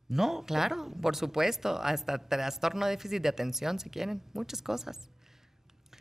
¿No? Claro, por supuesto. Hasta trastorno déficit de atención, si quieren. Muchas cosas.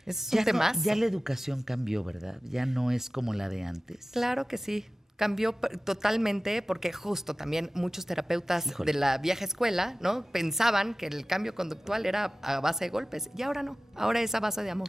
Es un tema. ya la educación cambió, ¿verdad? Ya no es como la de antes. Claro que sí cambió totalmente porque justo también muchos terapeutas de la vieja escuela, ¿no? Pensaban que el cambio conductual era a base de golpes y ahora no, ahora es a base de amor.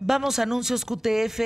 Vamos a anuncios QTF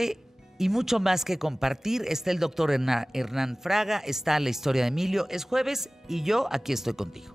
y mucho más que compartir. Está el doctor Hernán Fraga, está la historia de Emilio, es jueves y yo aquí estoy contigo.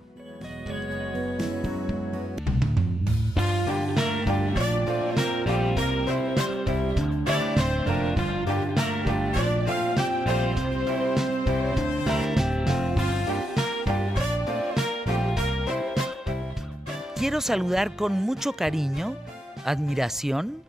Quiero saludar con mucho cariño, admiración,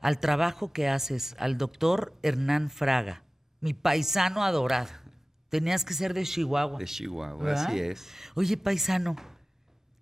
al trabajo que haces, al doctor Hernán Fraga, mi paisano adorado. Tenías que ser de Chihuahua. De Chihuahua, ¿verdad? así es. Oye, paisano,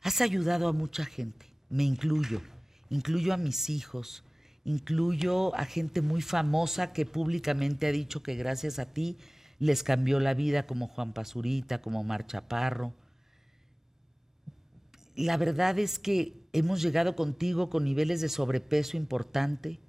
has ayudado a mucha gente, me incluyo, incluyo a mis hijos, incluyo a gente muy famosa que públicamente ha dicho que gracias a ti les cambió la vida, como Juan Pazurita, como Mar Chaparro. La verdad es que hemos llegado contigo con niveles de sobrepeso importante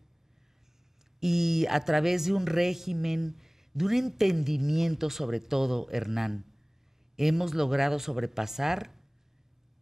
y a través de un régimen, de un entendimiento sobre todo, Hernán, hemos logrado sobrepasar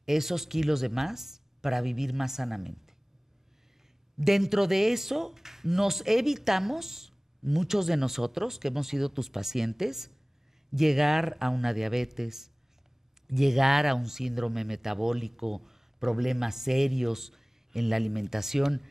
esos kilos de más para vivir más sanamente. Dentro de eso nos evitamos, muchos de nosotros que hemos sido tus pacientes, llegar a una diabetes, llegar a un síndrome metabólico, problemas serios en la alimentación.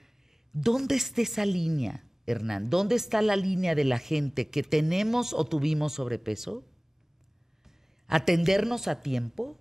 ¿Dónde está esa línea, Hernán? ¿Dónde está la línea de la gente que tenemos o tuvimos sobrepeso? Atendernos a tiempo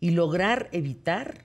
y lograr evitar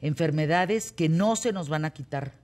enfermedades que no se nos van a quitar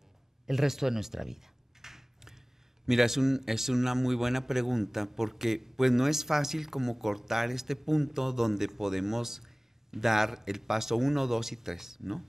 el resto de nuestra vida. Mira, es, un- es una muy buena pregunta porque pues no es fácil como cortar este punto donde podemos dar el paso 1, 2 y 3, ¿no?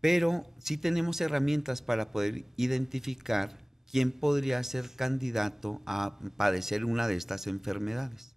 Pero sí tenemos herramientas para poder identificar quién podría ser candidato a padecer una de estas enfermedades.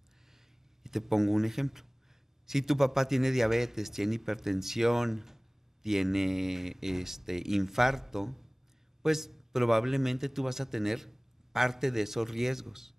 Y te pongo un ejemplo. Si tu papá tiene diabetes, tiene hipertensión, tiene este infarto, pues probablemente tú vas a tener parte de esos riesgos.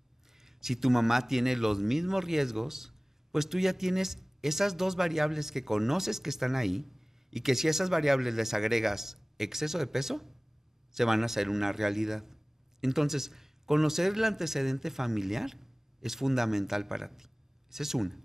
Si tu mamá tiene los mismos riesgos, pues tú ya tienes esas dos variables que conoces que están ahí y que si a esas variables les agregas exceso de peso, se van a hacer una realidad. Entonces, conocer el antecedente familiar es fundamental para ti. Esa es una.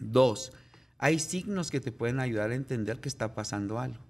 Dos, hay signos que te pueden ayudar a entender que está pasando algo.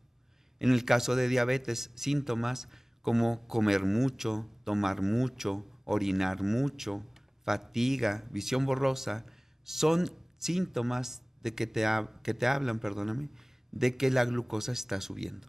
En el caso de diabetes, síntomas como comer mucho, tomar mucho, orinar mucho, fatiga, visión borrosa, son síntomas de que te, que te hablan, perdóname, de que la glucosa está subiendo.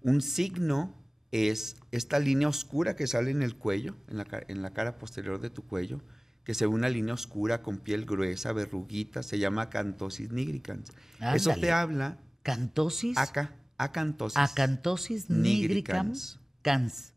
Un signo es esta línea oscura que sale en el cuello, en la, en la cara posterior de tu cuello, que se ve una línea oscura con piel gruesa, verruguita, se llama acantosis nigricans. Eso te habla Cantosis, acá, acantosis. acantosis nigricans, nigricans. Cans.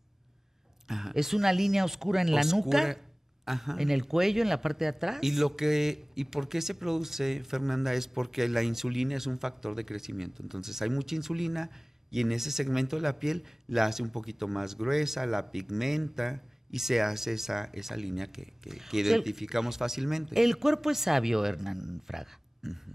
Ajá. Es una línea oscura en la Oscura, nuca, ajá. en el cuello, en la parte de atrás. Y lo que y por qué se produce, Fernanda, es porque la insulina es un factor de crecimiento. Entonces hay mucha insulina y en ese segmento de la piel la hace un poquito más gruesa, la pigmenta y se hace esa, esa línea que, que- identificamos fácilmente. El cuerpo es sabio, Hernán Fraga.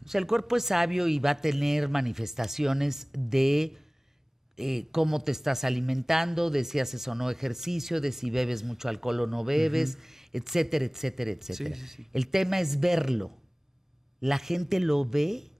O sea, el cuerpo es sabio y va a tener manifestaciones de eh, cómo te estás alimentando, de si haces o no ejercicio, de si bebes mucho alcohol o no bebes, etcétera, etcétera, etcétera. sí, sí. El tema es verlo. La gente lo ve.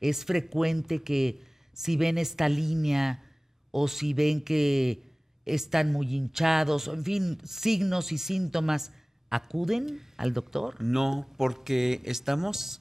Es frecuente que si ven esta línea o si ven que están muy hinchados, en fin, signos y síntomas, acuden al doctor. No, porque estamos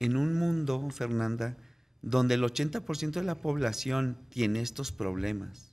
en un mundo, Fernanda, donde el 80% de la población tiene estos problemas.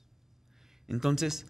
Entonces,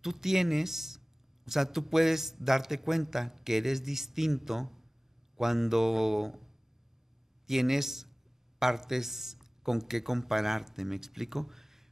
tú tienes, o sea, tú puedes darte cuenta que eres distinto cuando tienes partes con qué compararte, ¿me explico?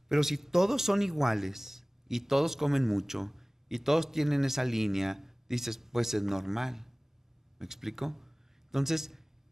Pero si todos son iguales y todos comen mucho y todos tienen esa línea, dices, pues es normal, ¿me explico? Entonces,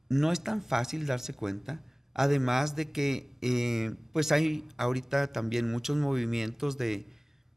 no es tan fácil darse cuenta, además de que eh, pues hay ahorita también muchos movimientos de,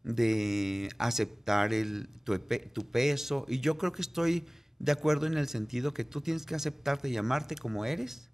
de aceptar el, tu, peso y yo creo que estoy de acuerdo en el sentido que tú tienes que aceptarte y amarte como eres,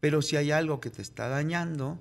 pero si hay algo que te está dañando,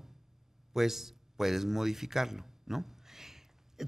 pues puedes modificarlo, ¿no?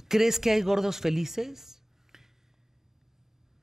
¿Crees que hay gordos felices?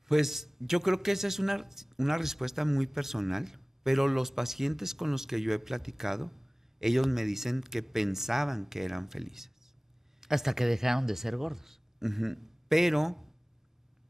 Pues yo creo que esa es una, una respuesta muy personal, pero los pacientes con los que yo he platicado, ellos me dicen que pensaban que eran felices. Hasta que dejaron de ser gordos. Pero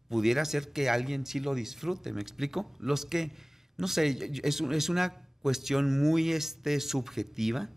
pudiera ser que alguien sí lo disfrute, ¿me explico? Los que, no sé, es, es una cuestión muy este, subjetiva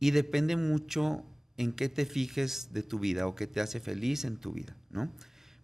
y depende mucho en qué te fijes de tu vida o qué te hace feliz en tu vida, ¿no?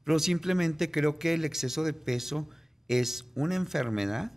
Pero simplemente creo que el exceso de peso es una enfermedad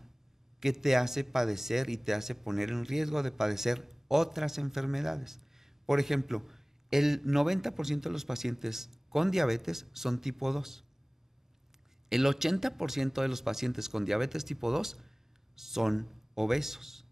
que te hace padecer y te hace poner en riesgo de padecer otras enfermedades. Por ejemplo, el 90% de los pacientes con diabetes son tipo 2. El 80% de los pacientes con diabetes tipo 2 son obesos.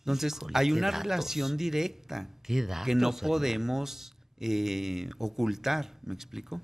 Entonces, Híjole, hay una datos. relación directa que no podemos eh, ocultar. ¿Me explico?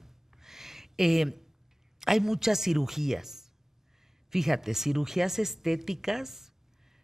Eh, hay muchas cirugías. Fíjate, cirugías estéticas,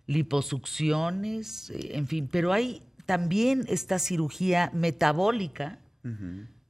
liposucciones, eh, en fin, pero hay también esta cirugía metabólica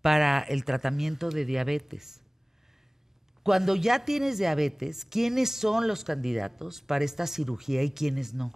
para el tratamiento de diabetes. Cuando ya tienes diabetes, ¿quiénes son los candidatos para esta cirugía y quiénes no?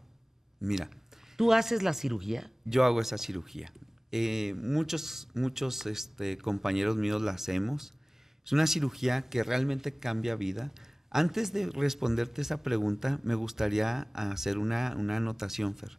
Mira, ¿Tú haces la cirugía? yo hago esa cirugía. Eh, muchos muchos este, compañeros míos la hacemos. Es una cirugía que realmente cambia vida. Antes de responderte esa pregunta, me gustaría hacer una, una anotación, Fer.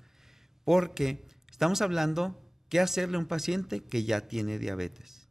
Porque estamos hablando qué hacerle a un paciente que ya tiene diabetes.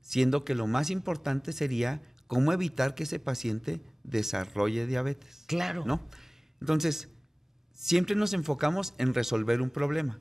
Siendo que lo más importante sería cómo evitar que ese paciente desarrolle diabetes. Claro. ¿no? Entonces, siempre nos enfocamos en resolver un problema,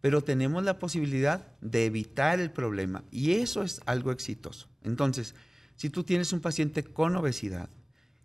pero tenemos la posibilidad de evitar el problema y eso es algo exitoso. Entonces, si tú tienes un paciente con obesidad,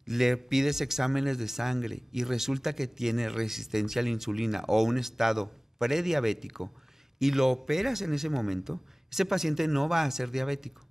le pides exámenes de sangre y resulta que tiene resistencia a la insulina o un estado prediabético y lo operas en ese momento, ese paciente no va a ser diabético.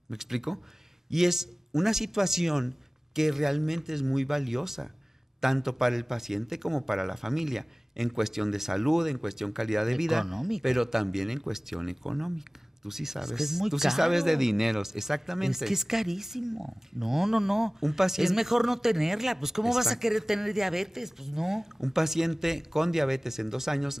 ¿Me explico? Y es una situación que realmente es muy valiosa, tanto para el paciente como para la familia, en cuestión de salud, en cuestión calidad de vida, Económica. pero también en cuestión económica. Tú sí sabes, que es muy tú sí sabes de dineros, exactamente. Es que es carísimo. No, no, no. Un paciente- Es mejor no tenerla. Pues, ¿cómo vas a querer tener diabetes? Pues no. Un paciente con diabetes en dos años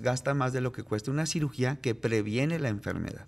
gasta más de lo que cuesta una cirugía que previene la enfermedad.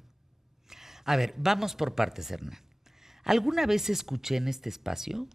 A ver, vamos por partes, Hernán. ¿Alguna vez escuché en este espacio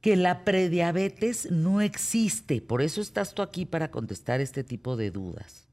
que la prediabetes no existe? Por eso estás tú aquí para contestar este tipo de dudas,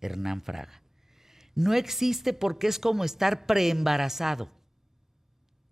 Hernán Fraga. No existe porque es como estar preembarazado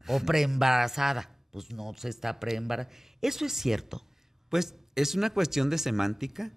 o preembarazada. Pues no se está preembarazada. Eso es cierto. Pues es una cuestión de semántica,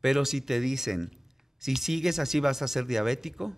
pero si te dicen, si sigues así vas a ser diabético,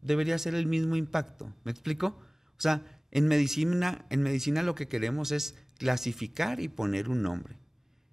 debería ser el mismo impacto. ¿Me explico? O sea, en medicina, en medicina lo que queremos es clasificar y poner un nombre.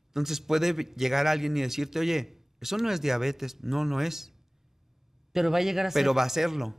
Entonces puede llegar alguien y decirte, oye, eso no es diabetes. No, no es, Pero va a llegar a ser. pero va a serlo.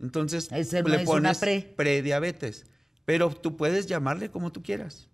Entonces no le pones pre. prediabetes. Pero tú puedes llamarle como tú quieras.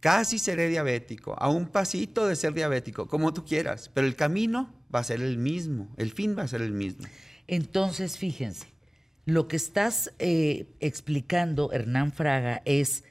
Casi seré diabético, a un pasito de ser diabético, como tú quieras, pero el camino va a ser el mismo, el fin va a ser el mismo. Entonces, fíjense, lo que estás eh, explicando, Hernán Fraga, es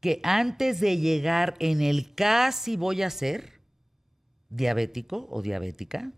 que antes de llegar en el casi voy a ser diabético o diabética,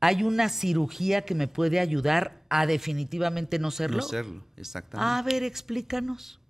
hay una cirugía que me puede ayudar a definitivamente no serlo. No serlo, exactamente. A ver, explícanos.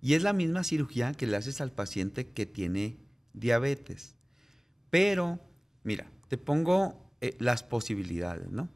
Y es la misma cirugía que le haces al paciente que tiene diabetes. Pero, mira, te pongo eh, las posibilidades, ¿no?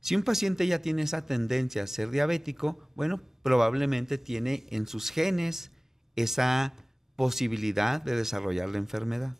Si un paciente ya tiene esa tendencia a ser diabético, bueno, probablemente tiene en sus genes esa posibilidad de desarrollar la enfermedad.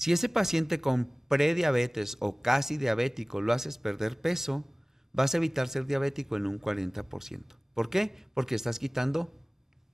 Si ese paciente con prediabetes o casi diabético lo haces perder peso, vas a evitar ser diabético en un 40%. ¿Por qué? Porque estás quitando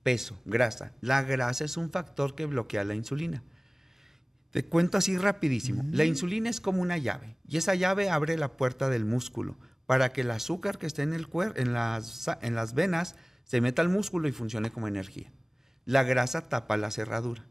peso, grasa. La grasa es un factor que bloquea la insulina. Te cuento así rapidísimo. La insulina es como una llave y esa llave abre la puerta del músculo para que el azúcar que esté en, el cuer- en, las, en las venas se meta al músculo y funcione como energía. La grasa tapa la cerradura.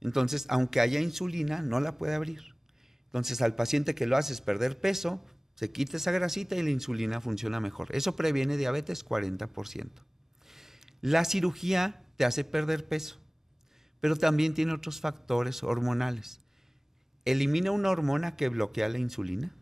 Entonces, aunque haya insulina, no la puede abrir. Entonces, al paciente que lo haces perder peso, se quita esa grasita y la insulina funciona mejor. Eso previene diabetes 40%. La cirugía te hace perder peso, pero también tiene otros factores hormonales. Elimina una hormona que bloquea la insulina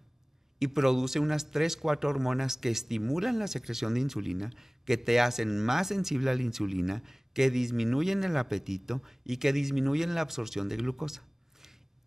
y produce unas 3, 4 hormonas que estimulan la secreción de insulina, que te hacen más sensible a la insulina, que disminuyen el apetito y que disminuyen la absorción de glucosa.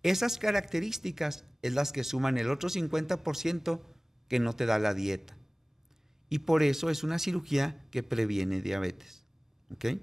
Esas características es las que suman el otro 50% que no te da la dieta. Y por eso es una cirugía que previene diabetes. ¿Ok?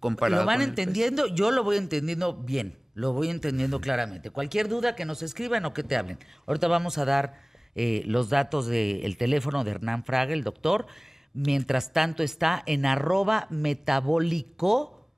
Comparado lo van entendiendo, yo lo voy entendiendo bien, lo voy entendiendo claramente. Cualquier duda que nos escriban o que te hablen. Ahorita vamos a dar eh, los datos del teléfono de Hernán Fraga, el doctor. Mientras tanto está en arroba metabólico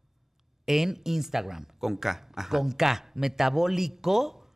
en Instagram. Con K. Con K. Metabólico,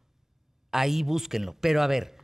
ahí búsquenlo. Pero a ver,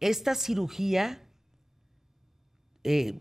esta cirugía, eh,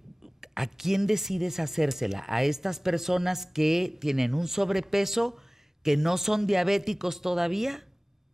¿a quién decides hacérsela? ¿A estas personas que tienen un sobrepeso, que no son diabéticos todavía?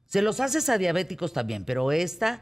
Se los haces a diabéticos también, pero esta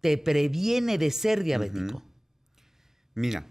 te previene de ser diabético. Mira,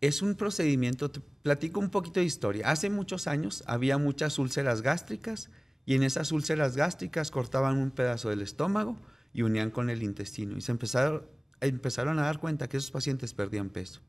es un procedimiento, te platico un poquito de historia. Hace muchos años había muchas úlceras gástricas y en esas úlceras gástricas cortaban un pedazo del estómago y unían con el intestino. Y se empezaron, a dar cuenta que esos pacientes perdían peso.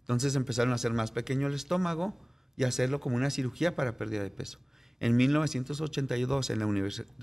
Entonces empezaron a hacer más pequeño el estómago y hacerlo como una cirugía para pérdida de peso. En 1982, en la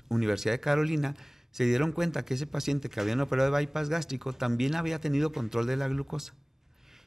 Universidad de Carolina, se dieron cuenta que ese paciente que habían operado de bypass gástrico también había tenido control de la glucosa.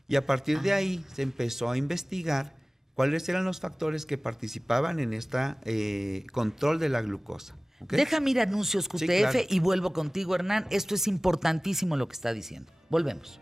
Y a partir de ahí se empezó a investigar cuáles eran los factores que participaban en este control de la glucosa. Déjame ir anuncios QTF y vuelvo contigo, Hernán. Esto es importantísimo lo que está diciendo. Volvemos.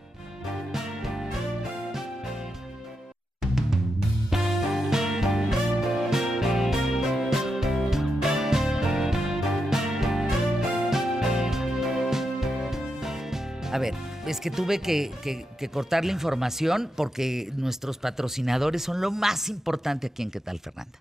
Es que tuve que, cortar la información porque nuestros patrocinadores son lo más importante aquí en ¿Qué tal, Fernanda?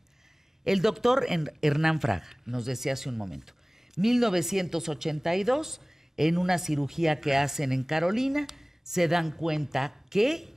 El doctor Hernán Fraga nos decía hace un momento, 1982, en una cirugía que hacen en Carolina, se dan cuenta que...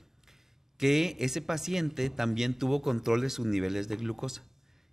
Que ese paciente también tuvo control de sus niveles de glucosa.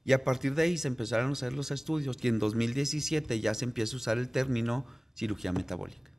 Y a partir de ahí se empezaron a hacer los estudios y en 2017 ya se empieza a usar el término cirugía metabólica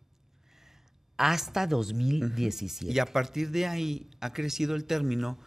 hasta 2017. Y a partir de ahí ha crecido el término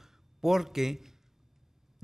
porque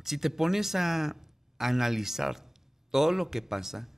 si te pones a analizar todo lo que pasa,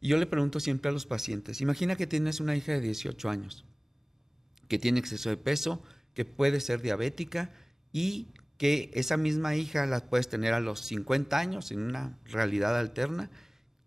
yo le pregunto siempre a los pacientes, imagina que tienes una hija de 18 años, que tiene exceso de peso, que puede ser diabética y que esa misma hija la puedes tener a los 50 años en una realidad alterna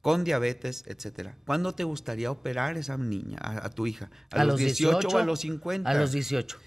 con diabetes, etcétera. ¿Cuándo te gustaría operar esa niña, a, tu hija? ¿A, los 18, o a los 50? A los 18.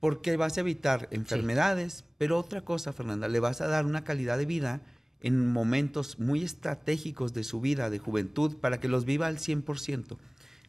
Porque vas a evitar enfermedades, pero otra cosa, Fernanda, le vas a dar una calidad de vida en momentos muy estratégicos de su vida, de juventud, para que los viva al 100%.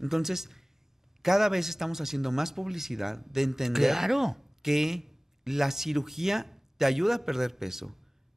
Entonces, cada vez estamos haciendo más publicidad de entender que la cirugía te ayuda a perder peso,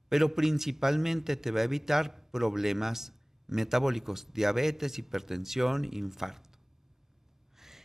pero principalmente te va a evitar problemas metabólicos, diabetes, hipertensión, infarto.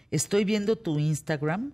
Estoy viendo tu Instagram.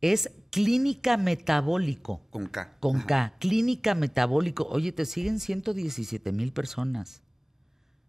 Es Clínica Metabólico. Con K. Con K. Clínica Metabólico. Oye, te siguen 117 mil personas.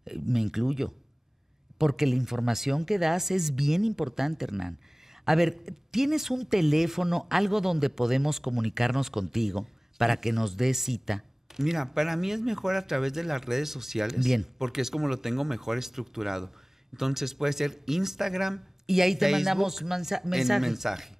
Eh, me incluyo. Porque la información que das es bien importante, Hernán. A ver, ¿tienes un teléfono, algo donde podemos comunicarnos contigo para que nos des cita? Mira, para mí es mejor a través de las redes sociales. Bien. Porque es como lo tengo mejor estructurado. Entonces puede ser Instagram. Y ahí te mandamos mensaje. mensaje.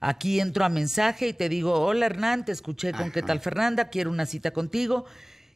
Aquí entro a mensaje y te digo, hola Hernán, te escuché con qué tal Fernanda, quiero una cita contigo,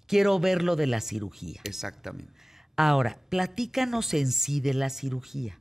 quiero ver lo de la cirugía. Exactamente. Ahora, platícanos en sí de la cirugía.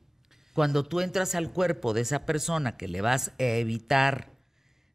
Cuando tú entras al cuerpo de esa persona que le vas a evitar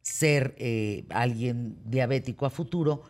ser eh, alguien diabético a futuro,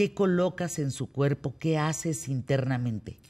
¿Qué colocas en su cuerpo? ¿Qué haces internamente?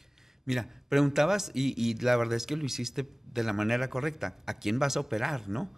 Mira, preguntabas y, la verdad es que lo hiciste de la manera correcta. ¿A quién vas a operar, no?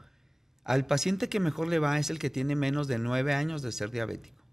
Al paciente que mejor le va es el que tiene menos de nueve años de ser diabético.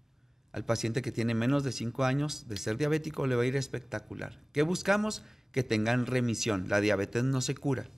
Al paciente que tiene menos de cinco años de ser diabético le va a ir espectacular. ¿Qué buscamos? Que tengan remisión. La diabetes no se cura,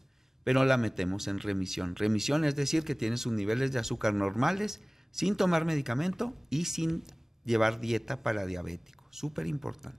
pero la metemos en remisión. Remisión es decir que tiene sus niveles de azúcar normales sin tomar medicamento y sin llevar dieta para diabético, súper importante.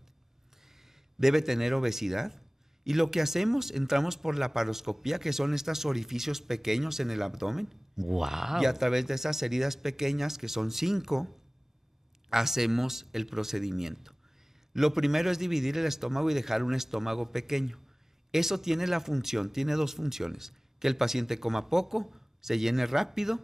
Debe tener obesidad. Y lo que hacemos, entramos por la paroscopía, que son estos orificios pequeños en el abdomen. Wow. Y a través de esas heridas pequeñas, que son cinco, hacemos el procedimiento. Lo primero es dividir el estómago y dejar un estómago pequeño. Eso tiene la función, tiene dos funciones. Que el paciente coma poco, se llene rápido,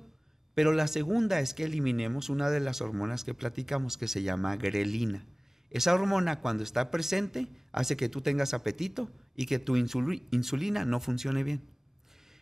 pero la segunda es que eliminemos una de las hormonas que platicamos que se llama grelina. Esa hormona cuando está presente hace que tú tengas apetito y que tu insuli- insulina no funcione bien.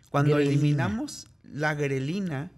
Cuando Grelina. eliminamos la grelina,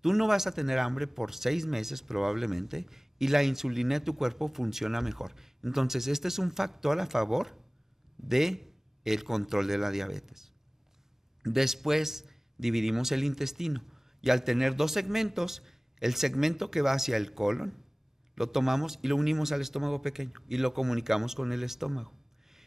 tú no vas a tener hambre por seis meses probablemente y la insulina de tu cuerpo funciona mejor. Entonces, este es un factor a favor de el control de la diabetes. Después dividimos el intestino y al tener dos segmentos, el segmento que va hacia el colon, lo tomamos y lo unimos al estómago pequeño y lo comunicamos con el estómago.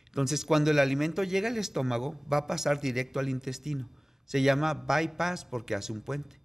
Entonces, cuando el alimento llega al estómago, va a pasar directo al intestino. Se llama bypass porque hace un puente.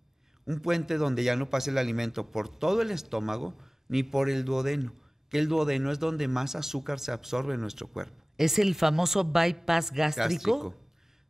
Un puente donde ya no pasa el alimento por todo el estómago ni por el duodeno, que el duodeno es donde más azúcar se absorbe en nuestro cuerpo. Es el famoso bypass gástrico. Gástrico.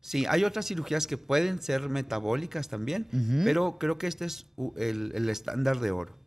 Sí, hay otras cirugías que pueden ser metabólicas también, pero creo que este es el estándar de oro.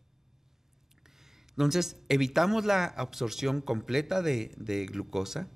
Entonces, evitamos la absorción completa de, de glucosa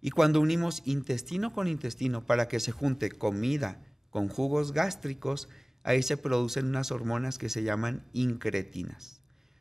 y cuando unimos intestino con intestino para que se junte comida con jugos gástricos, ahí se producen unas hormonas que se llaman incretinas.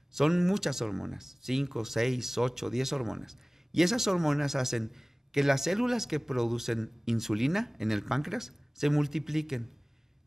Son muchas hormonas, 5, 6, 8, 10 hormonas. Y esas hormonas hacen que las células que producen insulina en el páncreas se multipliquen,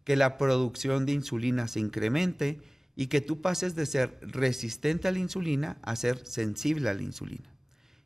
que la producción de insulina se incremente y que tú pases de ser resistente a la insulina a ser sensible a la insulina.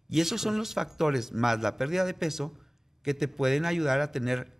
Y esos son los factores, más la pérdida de peso, que te pueden ayudar a tener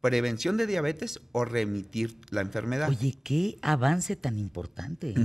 prevención de diabetes o remitir la enfermedad. Oye, qué avance tan importante.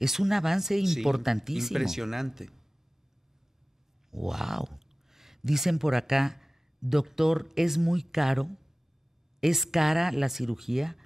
Es un avance Sí, importantísimo. impresionante. Wow. Dicen por acá, doctor, es muy caro, es cara la cirugía,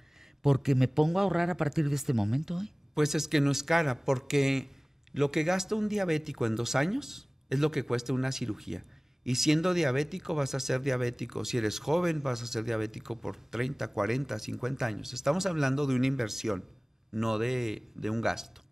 porque me pongo a ahorrar a partir de este momento. ¿eh? Pues es que no es cara, porque lo que gasta un diabético en dos años es lo que cuesta una cirugía. Y siendo diabético vas a ser diabético. Si eres joven vas a ser diabético por 30, 40, 50 años. Estamos hablando de una inversión, no de, de un gasto.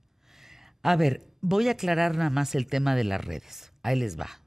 A ver, voy a aclarar nada más el tema de las redes. Ahí les va.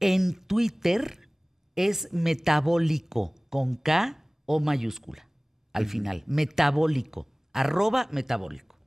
En Twitter es metabólico con K o mayúscula al final. Metabólico. Arroba metabólico.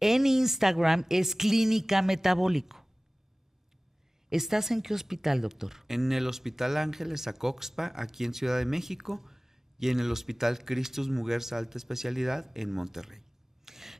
En Instagram es clínica metabólico. ¿Estás en qué hospital, doctor? En el Hospital Ángeles Acoxpa, aquí en Ciudad de México, y en el Hospital Cristus Muguerza Alta Especialidad en Monterrey.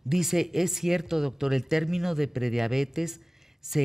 Dice, es cierto, doctor, el término de prediabetes se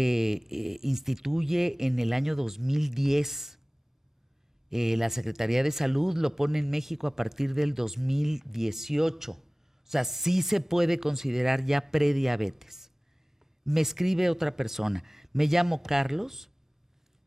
eh, instituye en el año 2010. Eh, la Secretaría de Salud lo pone en México a partir del 2018. O sea, sí se puede considerar ya prediabetes. Me escribe otra persona, me llamo Carlos,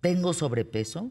tengo sobrepeso,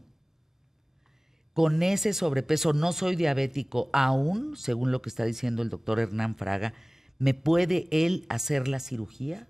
con ese sobrepeso no soy diabético aún, según lo que está diciendo el doctor Hernán Fraga, ¿me puede él hacer la cirugía?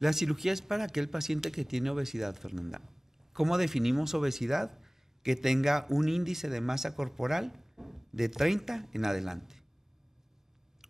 La cirugía es para aquel paciente que tiene obesidad, Fernanda. ¿Cómo definimos obesidad? Que tenga un índice de masa corporal de 30 en adelante.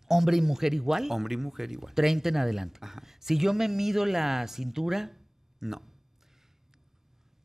¿Hombre y mujer igual? Hombre y mujer igual. 30 en adelante. Ajá. Si yo me mido la cintura, No.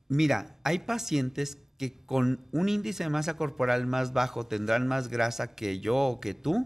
Mira, hay pacientes que con un índice de masa corporal más bajo tendrán más grasa que yo o que tú,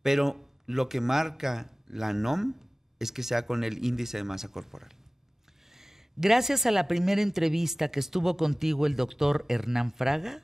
pero lo que marca la NOM es que sea con el índice de masa corporal. gracias a la primera entrevista que estuvo contigo el doctor Hernán Fraga,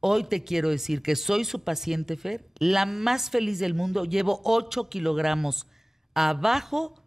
hoy te quiero decir que soy su paciente Fer, la más feliz del mundo, llevo 8 kilogramos abajo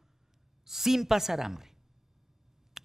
sin pasar hambre.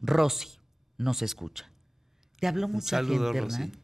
Rosy nos escucha. Te habló Un mucha saludo, gente, Rosy. Hernán.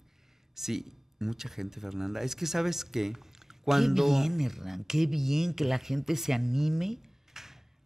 Sí, mucha gente, Fernanda. Es que sabes que Qué cuando bien, Hernán, qué bien que la gente se anime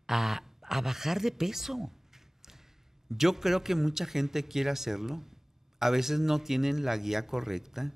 a, bajar de peso. yo creo que mucha gente quiere hacerlo, a veces no tienen la guía correcta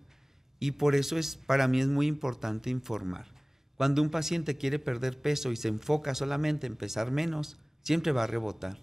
y por eso es para mí es muy importante informar. Cuando un paciente quiere perder peso y se enfoca solamente en pesar menos, siempre va a rebotar.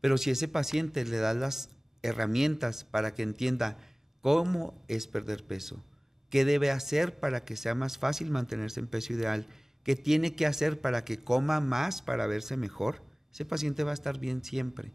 Pero si ese paciente le da las herramientas para que entienda cómo es perder peso, qué debe hacer para que sea más fácil mantenerse en peso ideal, qué tiene que hacer para que coma más para verse mejor, ese paciente va a estar bien siempre.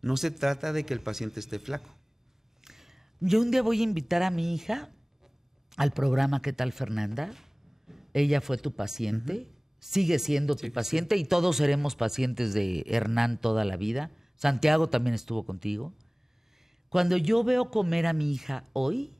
No se trata de que el paciente esté flaco. Yo un día voy a invitar a mi hija al programa ¿Qué tal Fernanda? Ella fue tu paciente, sigue siendo tu paciente y todos seremos pacientes de Hernán toda la vida. Santiago también estuvo contigo. Cuando yo veo comer a mi hija hoy,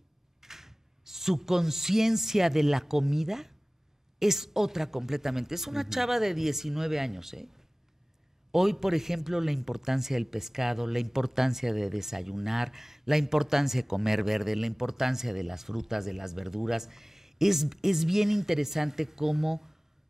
su conciencia de la comida es otra completamente. Es una chava de 19 años, ¿eh? Hoy, por ejemplo, la importancia del pescado, la importancia de desayunar, la importancia de comer verde, la importancia de las frutas, de las verduras. Es, es bien interesante cómo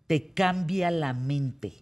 te cambia la mente,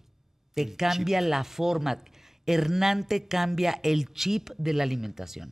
te cambia la forma. Hernán te cambia el chip de la alimentación.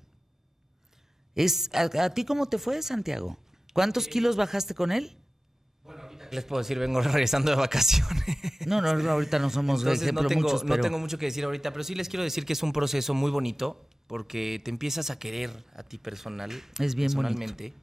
Es, ¿a, a ti cómo te fue, Santiago? ¿Cuántos kilos bajaste con él? Les puedo decir, vengo regresando de vacaciones. No, no, ahorita no somos Entonces, ejemplo no tengo, muchos, no pero tengo mucho que decir ahorita, pero sí les quiero decir que es un proceso muy bonito porque te empiezas a querer a ti personal. Es bien bonito. personalmente.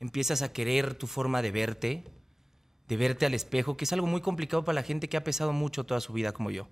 Empiezas a querer tu forma de verte, de verte al espejo, que es algo muy complicado para la gente que ha pesado mucho toda su vida como yo.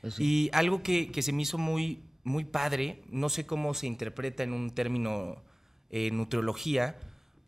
Pues Y algo que, que se me hizo muy, muy padre, no sé cómo se interpreta en un término eh, nutriología,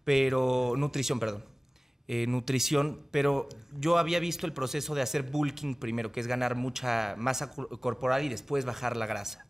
pero nutrición, perdón. Eh, nutrición, pero yo había visto el proceso de hacer bulking primero, que es ganar mucha masa cor- corporal y después bajar la grasa.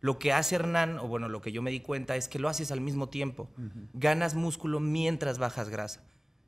Lo que hace Hernán, o bueno, lo que yo me di cuenta es que lo haces al mismo tiempo. Ganas músculo mientras bajas grasa.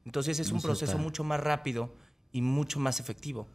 Entonces es un Eso proceso mucho más rápido y mucho más efectivo.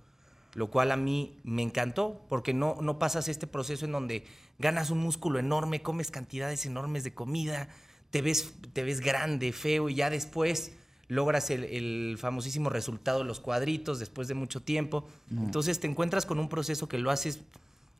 Lo cual a mí me encantó, porque no, no pasas este proceso en donde ganas un músculo enorme, comes cantidades enormes de comida, te ves, te ves grande, feo, y ya después logras el, el famosísimo resultado de los cuadritos después de mucho tiempo. Entonces te encuentras con un proceso que lo haces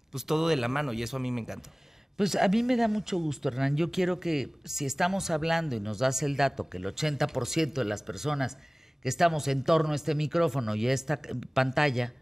pues todo de la mano y eso a mí me encanta. Pues a mí me da mucho gusto, Hernán. Yo quiero que si estamos hablando y nos das el dato que el 80% de las personas que estamos en torno a este micrófono y a esta pantalla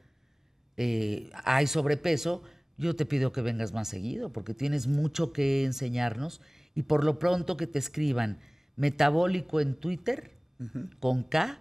eh, hay sobrepeso, yo te pido que vengas más seguido porque tienes mucho que enseñarnos y por lo pronto que te escriban metabólico en Twitter con K,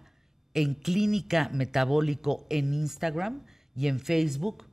en Clínica Metabólico en Instagram y en Facebook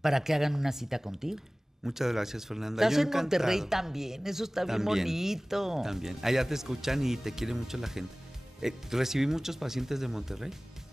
para que hagan una cita contigo. Muchas gracias, Fernanda. Estás Yo en Monterrey también, eso está bien También, bonito. También. Allá te escuchan y te quiere mucho la gente. Eh, recibí muchos pacientes de Monterrey.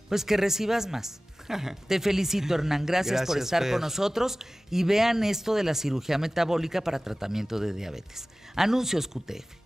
Pues que recibas más. Te felicito, Hernán. Gracias, por estar Fer. con nosotros y vean esto de la cirugía metabólica para tratamiento de diabetes. Anuncios QTF.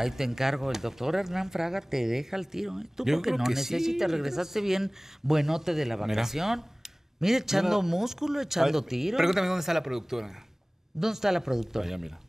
Ahí te encargo, el doctor Hernán Fraga te deja el tiro. ¿eh? Tú Yo porque no que sí, necesitas, regresaste bien buenote de la vacación. Mira, echando músculo, echando Ay, tiro. Pregúntame dónde está la productora. ¿Dónde está la productora? Allá, mira.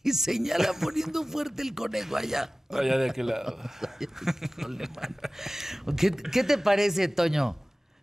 Y señala poniendo fuerte el conejo allá. Allá de aquel lado. ¿Qué, qué te parece, Toño?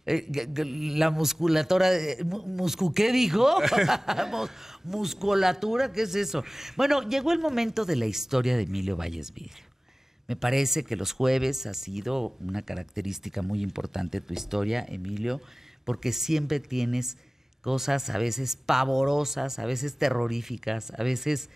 Eh, la musculatura, muscu, ¿qué dijo? Mus- Musculatura, ¿qué es eso? Bueno, llegó el momento de la historia de Emilio Valles Vidrio. Me parece que los jueves ha sido una característica muy importante de tu historia, Emilio, porque siempre tienes cosas a veces pavorosas, a veces terroríficas, a veces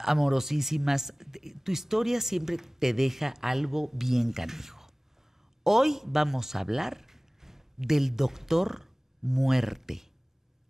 amorosísimas. Tu historia siempre te deja algo bien canijo. Hoy vamos a hablar del doctor muerte.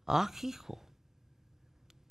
Ah, hijo.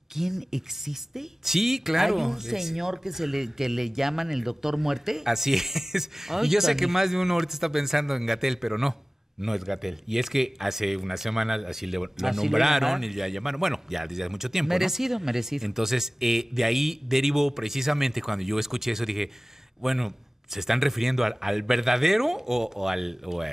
¿Quién existe? Sí, claro. Hay un Es- señor que, se le, que le llaman el doctor muerte. Así es. Ay, y yo sé que más de uno ahorita está pensando en Gatel, pero no, no es Gatel. Y es que hace unas semanas así le, lo Así nombraron y ya llamaron. Bueno, ya desde hace mucho tiempo. ¿no? merecido, merecido. Entonces, eh, de ahí derivó precisamente cuando yo escuché eso, dije, bueno, ¿se están refiriendo al, al verdadero o, al o a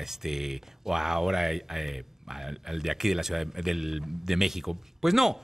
este o ahora eh, al, al de aquí de la Ciudad de, del- de México? Pues no.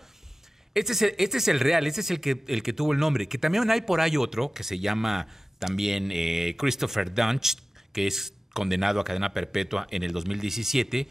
Este es, el, este es el real, este es el que, el que tuvo el nombre. Que también hay por ahí otro que se llama también eh, Christopher Dunch, que es condenado a cadena perpetua en el 2017.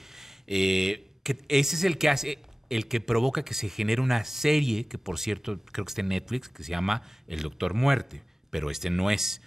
eh, que ese es el que hace el que provoca que se genere una serie, que por cierto creo que está en Netflix, que se llama El Doctor Muerte, pero este no es.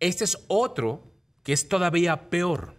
Este es otro que es todavía peor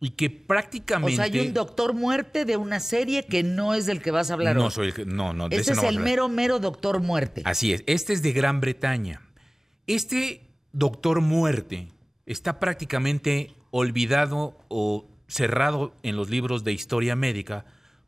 y que prácticamente... O sea, hay un Doctor Muerte de una serie que no es del que vas a hablar no hoy. soy el no, no, de Este ese es no vamos el mero, mero Doctor Muerte. Así es. Este es de Gran Bretaña. Este doctor muerte está prácticamente olvidado o cerrado en los libros de historia médica,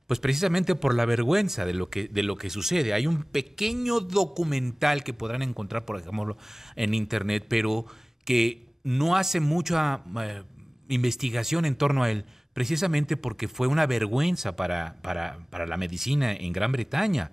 pues precisamente por la vergüenza de lo que, de lo que sucede. Hay un pequeño documental que podrán encontrar, por ejemplo, en internet, pero que no hace mucha eh, investigación en torno a él, precisamente porque fue una vergüenza para, para, para la medicina en Gran Bretaña.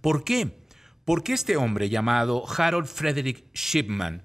¿Por qué? Porque este hombre llamado Harold Frederick Shipman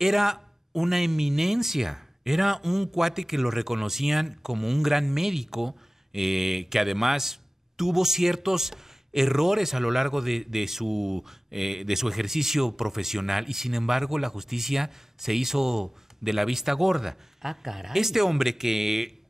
era una eminencia, era un cuate que lo reconocían como un gran médico, eh, que además tuvo ciertos errores a lo largo de, de su, eh, de su ejercicio profesional y sin embargo la justicia se hizo de la vista gorda. Ah, caray. Este hombre que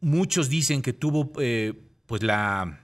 muchos dicen que tuvo eh, pues la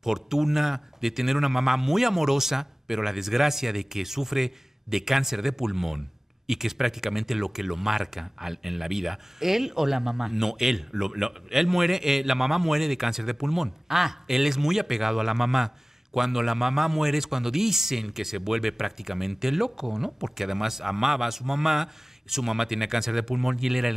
fortuna de tener una mamá muy amorosa, pero la desgracia de que sufre de cáncer de pulmón y que es prácticamente lo que lo marca al- en la vida. ¿Él o la mamá? No, él. lo- lo- él muere, eh, la mamá muere de cáncer de pulmón. Ah, Él es muy apegado a la mamá. Cuando la mamá muere es cuando dicen que se vuelve prácticamente loco, ¿no? Porque además amaba a su mamá, su mamá tenía cáncer de pulmón y él era el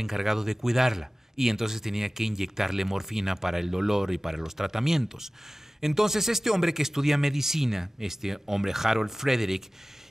encargado de cuidarla. Y entonces tenía que inyectarle morfina para el dolor y para los tratamientos. Entonces este hombre que estudia medicina, este hombre Harold Frederick,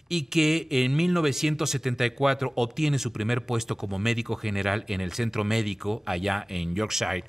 y que en 1974 obtiene su primer puesto como médico general en el centro médico allá en Yorkshire,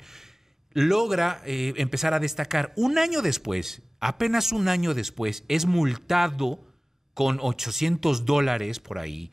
logra eh, empezar a destacar. Un año después, apenas un año después, es multado con 800 dólares por ahí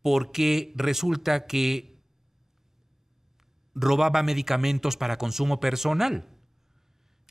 porque resulta que robaba medicamentos para consumo personal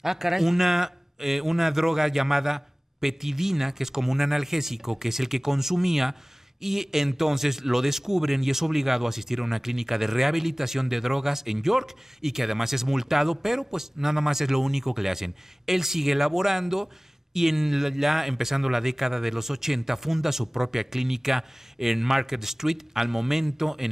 ah, caray. una, eh, una droga llamada petidina, que es como un analgésico, que es el que consumía, y entonces lo descubren y es obligado a asistir a una clínica de rehabilitación de drogas en York y que además es multado, pero pues nada más es lo único que le hacen. Él sigue laborando y en empezando la década de los 80 funda su propia clínica en Market Street al momento en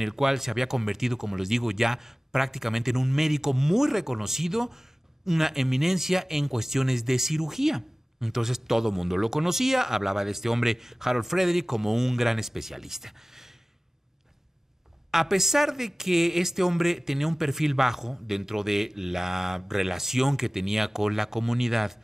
el cual se había convertido, como les digo, ya prácticamente en un médico muy reconocido, una eminencia en cuestiones de cirugía. Entonces todo el mundo lo conocía, hablaba de este hombre Harold Frederick como un gran especialista. A pesar de que este hombre tenía un perfil bajo dentro de la relación que tenía con la comunidad,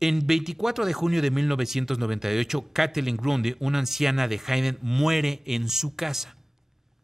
en 24 de junio de 1998, Kathleen Grundy, una anciana de Hayden, muere en su casa.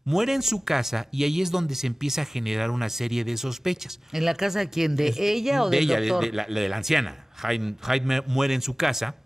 Muere en su casa y ahí es donde se empieza a generar una serie de sospechas. ¿En la casa de quién? ¿De ella o de del ella, de la, de la anciana. Hyde, muere en su casa,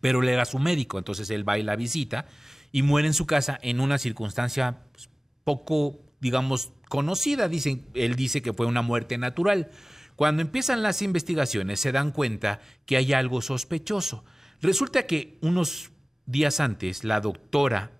pero él era su médico, entonces él va y la visita y muere en su casa en una circunstancia pues, poco, digamos, conocida. Dicen, él dice que fue una muerte natural. Cuando empiezan las investigaciones se dan cuenta que hay algo sospechoso. Resulta que unos días antes la doctora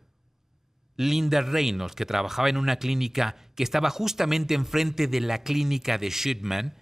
Linda Reynolds, que trabajaba en una clínica que estaba justamente enfrente de la clínica de Shipman,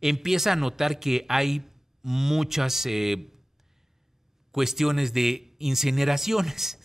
empieza a notar que hay muchas eh, cuestiones de incineraciones.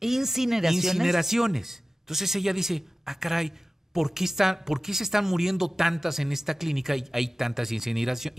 Incineraciones. Incineraciones. Entonces ella dice, ah, caray, ¿por qué, está, ¿por qué se están muriendo tantas en esta clínica y hay tantas incineraciones?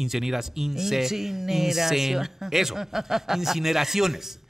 Incineración. eso, incineraciones.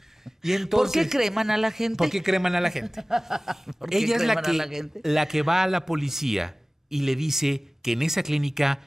Y ¿Por entonces, qué creman a la gente? ¿Por qué creman a la gente? ¿Por Ella es la que, la que va a la policía y le dice que en esa clínica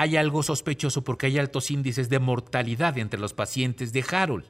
hay algo sospechoso porque hay altos índices de mortalidad entre los pacientes de Harold.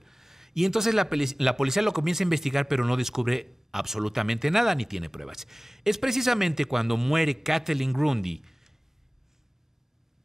Y entonces la, policía lo comienza a investigar, pero no descubre absolutamente nada ni tiene pruebas. Es precisamente cuando muere Kathleen Grundy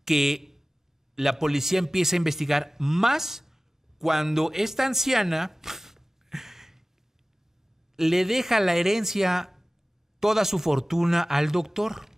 que la policía empieza a investigar más cuando esta anciana le deja la herencia, toda su fortuna al doctor.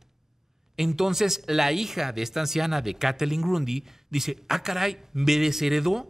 Entonces la hija de esta anciana, de Kathleen Grundy, dice, ah, caray, me desheredó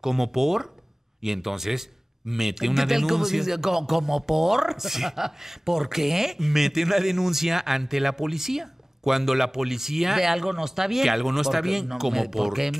como por... Y entonces mete una ¿Qué tal como denuncia. ¿Como, como por? ¿Por qué? Mete una denuncia ante la policía. Cuando la policía... De algo no está bien. Que algo no está Porque bien, como me- por qué qué.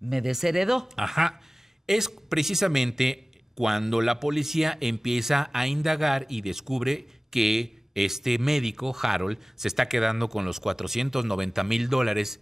me, me desheredó. Ajá. Es precisamente cuando la policía empieza a indagar y descubre que este médico, Harold, se está quedando con los 490 mil dólares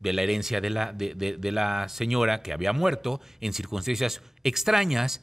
de la herencia de la, de, de- de la señora que había muerto en circunstancias extrañas,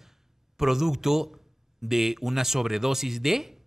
producto de una sobredosis de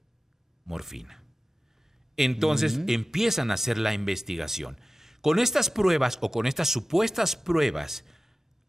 morfina. Entonces empiezan a hacer la investigación. Con estas pruebas o con estas supuestas pruebas,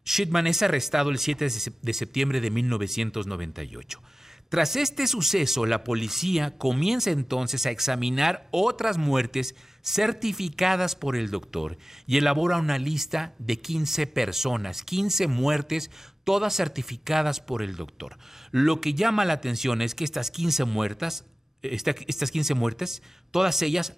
Shipman es arrestado el 7 de sep- de septiembre de 1998. Tras este suceso, la policía comienza entonces a examinar otras muertes certificadas por el doctor y elabora una lista de 15 personas, 15 muertes, todas certificadas por el doctor. Lo que llama la atención es que estas 15 muertas, esta- estas 15 muertes, todas ellas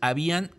habían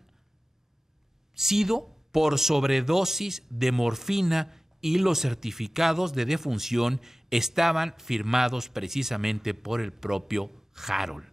sido por sobredosis de morfina y los certificados de defunción estaban firmados precisamente por el propio Harold.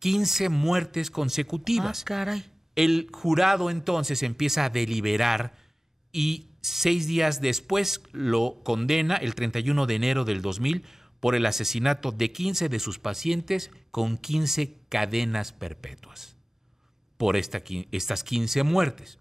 15 muertes Ah, consecutivas. caray. El jurado entonces empieza a deliberar y seis días después lo condena el 31 de enero del 2000 por el asesinato de 15 de sus pacientes con 15 cadenas perpetuas por esta estas 15 muertes.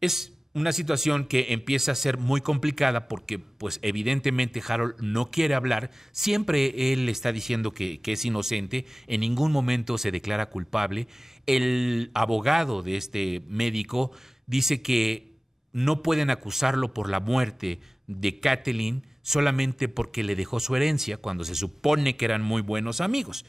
Es una situación que empieza a ser muy complicada porque, pues, evidentemente Harold no quiere hablar. Siempre él está diciendo que, que es inocente. En ningún momento se declara culpable. El abogado de este médico dice que no pueden acusarlo por la muerte de Kathleen solamente porque le dejó su herencia cuando se supone que eran muy buenos amigos.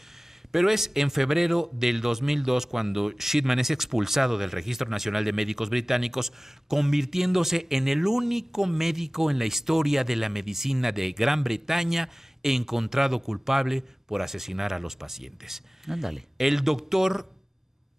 Pero es en febrero del 2002 cuando Shipman es expulsado del Registro Nacional de Médicos Británicos, convirtiéndose en el único médico en la historia de la medicina de Gran Bretaña encontrado culpable por asesinar a los pacientes. Ándale. El doctor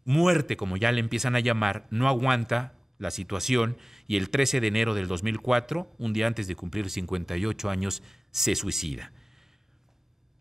muerte, como ya le empiezan a llamar, no aguanta la situación y el 13 de enero del 2004, un día antes de cumplir 58 años, se suicida.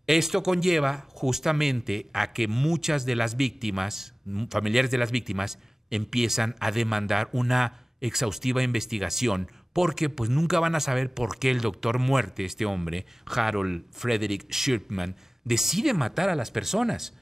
Esto conlleva justamente a que muchas de las víctimas, familiares de las víctimas, empiezan a demandar una exhaustiva investigación porque pues nunca van a saber por qué el doctor muerte, este hombre, Harold Frederick Shipman, decide matar a las personas.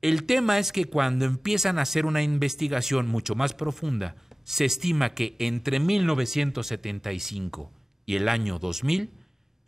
El tema es que cuando empiezan a hacer una investigación mucho más profunda, se estima que entre 1975 y el año 2000,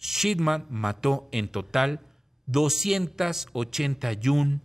Shipman mató en total 281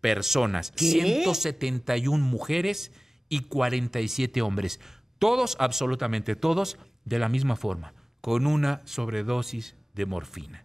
personas, ¿Qué? 171 mujeres y 47 hombres. Todos, absolutamente todos, de la misma forma, con una sobredosis de morfina.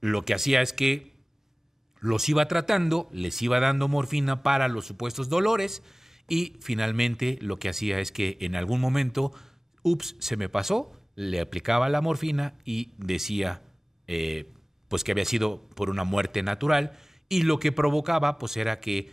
Lo que hacía es que los iba tratando, les iba dando morfina para los supuestos dolores y finalmente lo que hacía es que en algún momento, ups, se me pasó, le aplicaba la morfina y decía eh, pues que había sido por una muerte natural y lo que provocaba pues era que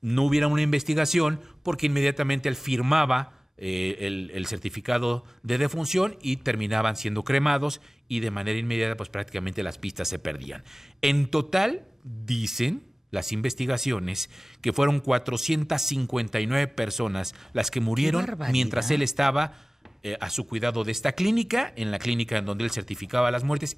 no hubiera una investigación porque inmediatamente él firmaba eh, el, el certificado de defunción y terminaban siendo cremados y de manera inmediata pues prácticamente las pistas se perdían. En total, dicen las investigaciones que fueron 459 personas las que murieron mientras él estaba eh, a su cuidado de esta clínica, en la clínica en donde él certificaba las muertes,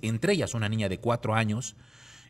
entre ellas una niña de cuatro años,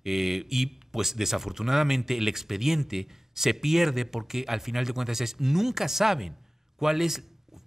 eh, y pues desafortunadamente el expediente se pierde porque al final de cuentas es, nunca saben cuáles,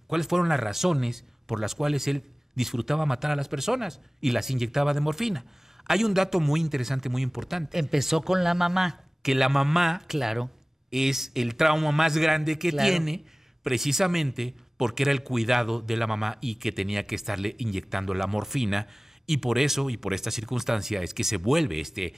cuáles fueron las razones por las cuales él disfrutaba matar a las personas y las inyectaba de morfina. Hay un dato muy interesante, muy importante, Empezó con la mamá, que la mamá claro. es el trauma más grande que Claro. tiene, precisamente porque era el cuidado de la mamá y que tenía que estarle inyectando la morfina. Y por eso, y por esta circunstancia, es que se vuelve este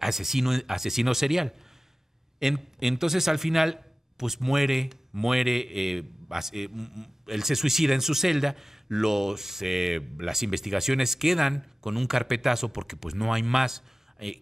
asesino, asesino serial. En- entonces, al final, pues muere, muere, eh, eh, él se suicida en su celda, eh, las investigaciones quedan con un carpetazo porque pues no hay más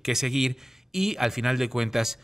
que seguir y al final de cuentas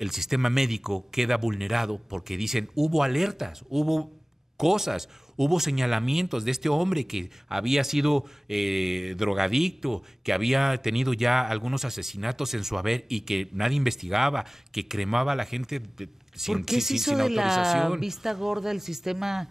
el sistema médico queda vulnerado porque dicen hubo alertas, hubo cosas, hubo señalamientos de este hombre que había sido eh, drogadicto, que había tenido ya algunos asesinatos en su haber y que nadie investigaba, que cremaba a la gente de- sin, ¿Por qué se sin- hizo sin de la autorización. vista gorda el sistema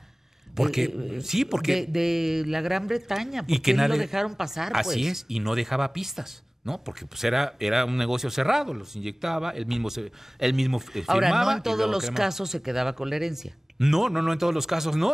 Porque- eh, sí, porque- De, de la Gran Bretaña. ¿Por y que qué nadie lo dejaron pasar? Así pues? es, y no dejaba pistas, ¿no? Porque pues era, era un negocio cerrado, los inyectaba, él mismo se, él mismo eh, Ahora, firmaba no en todos los casos se quedaba con la herencia. No, no, no en todos los casos, no.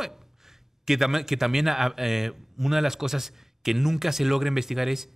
Que, tam- que también ah, eh, una de las cosas que nunca se logra investigar es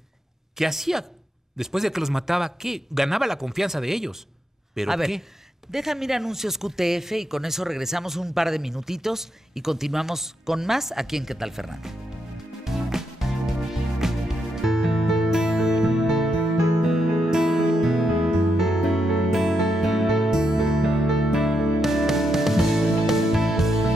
qué hacía después de que los mataba, qué ganaba la confianza de ellos. Pero A ver, qué? déjame ir a anuncios QTF y con eso regresamos un par de minutitos y continuamos con más aquí en ¿Qué tal, Fernando?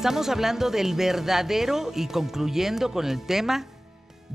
Estamos hablando del verdadero y concluyendo con el tema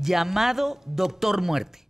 llamado Doctor Muerte.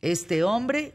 Este hombre,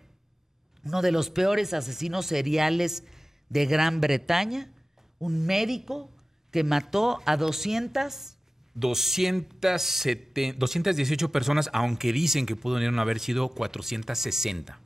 uno de los peores asesinos seriales de Gran Bretaña, un médico que mató a 200 270 218 personas, aunque dicen que pudieron haber sido 460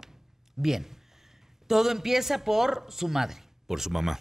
Bien. Todo empieza por su madre. por su mamá.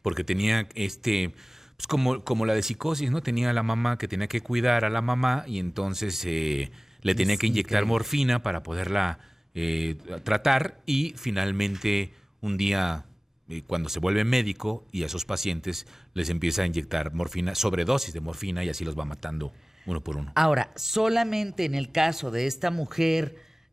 Porque tenía este, pues como, como la de psicosis, ¿no? Tenía a la mamá que tenía que cuidar a la mamá y entonces eh, le tenía Es que inyectar increíble. morfina para poderla eh, tratar y finalmente un día eh, cuando se vuelve médico y a sus pacientes les empieza a inyectar morfina, sobredosis de morfina y así los va matando uno por uno. Ahora, solamente en el caso de esta mujer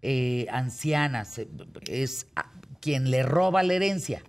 eh, anciana se- es a- quien le roba la herencia.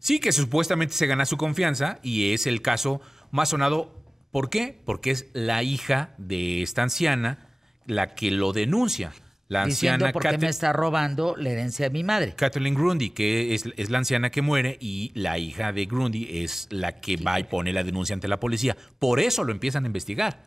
Sí, que supuestamente se gana su confianza y es el caso más sonado. ¿Por qué? Porque es la hija de esta anciana la que lo denuncia. La diciendo anciana por qué Kate- me está robando la herencia de mi madre. Kathleen Grundy, que es, es la anciana que muere y la hija de Grundy es la que va y pone la denuncia ante la policía. Por eso lo empiezan a investigar.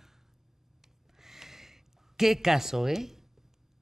¿Qué caso, eh?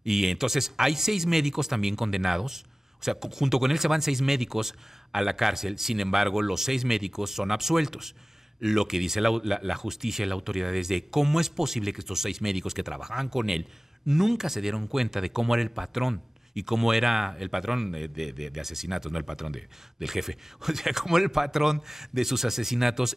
Y entonces hay seis médicos también condenados. O sea, junto con él se van seis médicos a la cárcel. Sin embargo, los seis médicos son absueltos. Lo que dice la, la- la justicia y la autoridad es de cómo es posible que estos seis médicos que trabajaban con él nunca se dieron cuenta de cómo era el patrón y cómo era el patrón de, asesinatos, no el patrón de- del jefe. O sea, cómo era el patrón de sus asesinatos,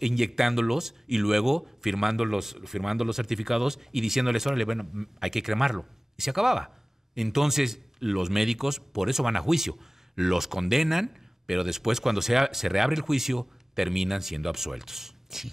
inyectándolos y luego firmando los, firmando los certificados y diciéndoles, órale, bueno, hay que cremarlo. Y se acababa. Entonces, los médicos por eso van a juicio. Los condenan, pero después cuando se reabre el juicio, terminan siendo absueltos. Sí.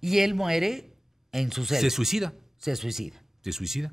Y él muere en su celda. Se suicida, Se suicida. se suicida.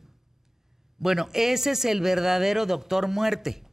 Bueno, ese es el verdadero doctor muerte.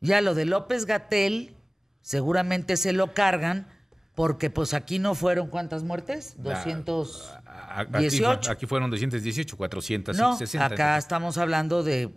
Ya lo de López Gatel, seguramente se lo cargan, porque pues aquí no fueron cuántas muertes? La- 200. A- Aquí, 18. aquí fueron 218, 460. No, acá estamos hablando de.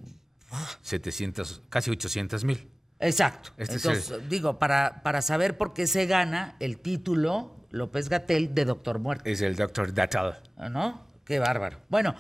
700, casi 800 mil. Exacto. Este es Entonces, digo, para, para saber por qué se gana el título López Gatel de doctor muerte. Es el doctor Datal. ¿No? Qué bárbaro. Bueno,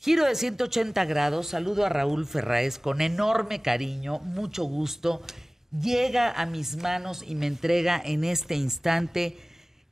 giro de 180 grados. Saludo a Raúl Ferraez con enorme cariño, mucho gusto. Llega a mis manos y me entrega en este instante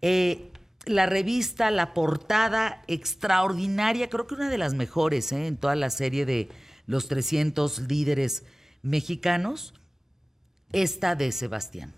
eh, la revista, la portada extraordinaria, creo que una de las mejores eh, en toda la serie de los 300 líderes mexicanos, esta de Sebastián.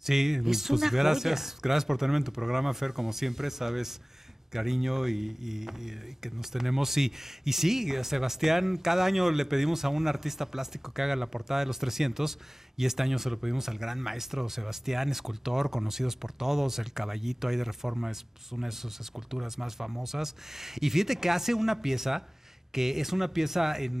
Sí, Es pues una gracias, joya. gracias por tenerme en tu programa, Fer, como siempre, sabes cariño y, y- y que nos tenemos. Y, y sí, a Sebastián, cada año le pedimos a un artista plástico que haga la portada de los 300 y este año se lo pedimos al gran maestro Sebastián, escultor, conocidos por todos, el caballito ahí de Reforma es pues, una de sus esculturas más famosas. Y fíjate que hace una pieza que es una pieza en,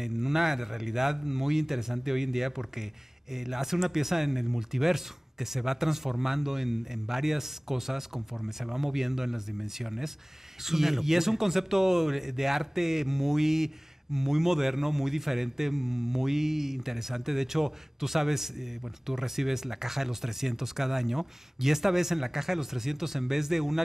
en una realidad muy interesante hoy en día porque eh, hace una pieza en el multiverso que se va transformando en, en varias cosas conforme se va moviendo en las dimensiones. Es y, es un concepto de arte muy, muy moderno, muy diferente, muy interesante. De hecho, tú sabes, eh, bueno, tú recibes la caja de los 300 cada año y esta vez en la caja de los 300, en vez de una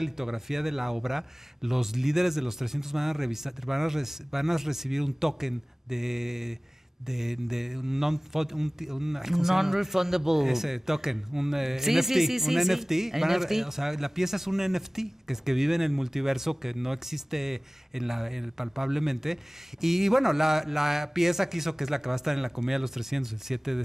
litografía de la obra, los líderes de los 300 van a, revisar, van a, van a recibir un token de de, de un non un, un-. Non-refundable. ese token, un eh, Sí, NFT, sí, sí, sí, un. NFT. Van a- NFT. o sea, la pieza es un NFT que, es- que vive en el multiverso, que no existe en la, en- palpablemente. Y bueno, la, la pieza que hizo, que es la que va a estar en la Comedia de los 300 el 7 de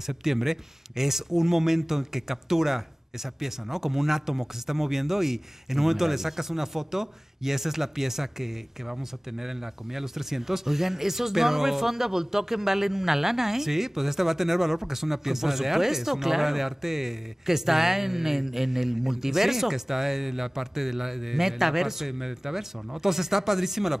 septiembre, es un momento en que captura esa pieza, ¿no? Como un átomo que se está moviendo y en un momento le sacas una foto y esa es la pieza que, que vamos a tener en la Comedia de los 300. Oigan, esos non-refundable token valen una lana, ¿eh? Sí, pues este va a tener valor porque es una pieza Por de arte, es supuesto, una obra claro. de arte Que está eh, en, en- en el multiverso. Sí, que está en la parte de la, de- de la Metaverso. parte de metaverso, ¿no? Entonces está padrísima la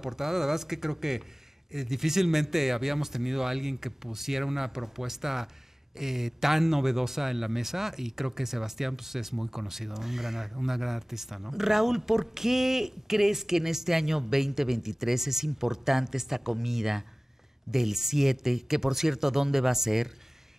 portada. La verdad es que creo que eh, difícilmente habíamos tenido a alguien que pusiera una propuesta eh, tan novedosa en la mesa y creo que Sebastián pues, es muy conocido, un gran, una gran artista, ¿no? Raúl, ¿por qué crees que en este año 2023 es importante esta comida del 7, que por cierto, ¿dónde va a ser?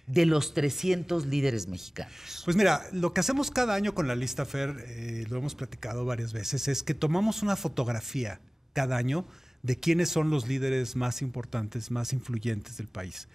De los 300 líderes mexicanos. Pues mira, lo que hacemos cada año con la lista FER, eh, lo hemos platicado varias veces, es que tomamos una fotografía cada año de quiénes son los líderes más importantes, más influyentes del país.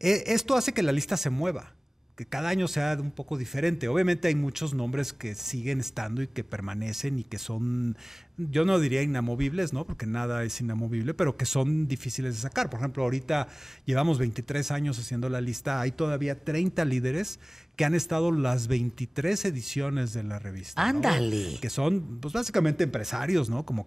Eh, esto hace que la lista se mueva, que cada año sea un poco diferente. Obviamente hay muchos nombres que siguen estando y que permanecen y que son, yo no diría inamovibles, ¿no? Porque nada es inamovible, pero que son difíciles de sacar. Por ejemplo, ahorita llevamos 23 años haciendo la lista, hay todavía 30 líderes que han estado las 23 ediciones de la revista. ¿no? Ándale. Que son, pues básicamente empresarios, ¿no? Como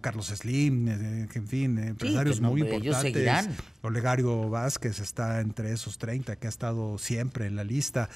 Carlos Slim, eh, que en fin, eh, empresarios no, muy ellos importantes. seguirán. Olegario Vázquez está entre esos 30 que ha estado siempre en la lista.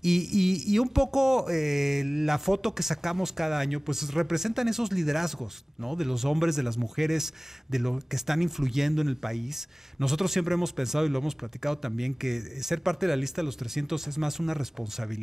Y, y- y un poco eh, la foto que sacamos cada año, pues representan esos liderazgos, ¿no? De los hombres, de las mujeres, de lo que están influyendo en el país. Nosotros siempre hemos pensado y lo hemos platicado también que ser parte de la lista de los 300 es más una responsabilidad.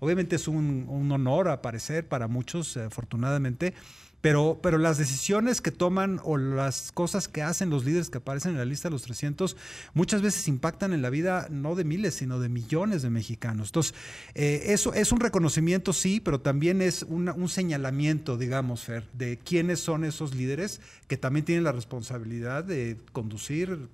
Obviamente es un, honor aparecer para muchos, eh, afortunadamente, pero, pero las decisiones que toman o las cosas que hacen los líderes que aparecen en la lista de los 300 muchas veces impactan en la vida no de miles, sino de millones de mexicanos. Entonces, eh, eso es un reconocimiento, sí, pero también es un señalamiento, digamos, Fer, de quiénes son esos líderes que también tienen la responsabilidad de conducir,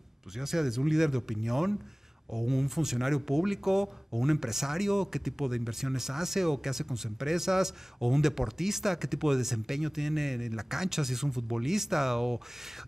pues ya sea desde un líder de opinión, o un funcionario público o un empresario, qué tipo de inversiones hace o qué hace con sus empresas, o un deportista, qué tipo de desempeño tiene en la cancha, si es un futbolista, o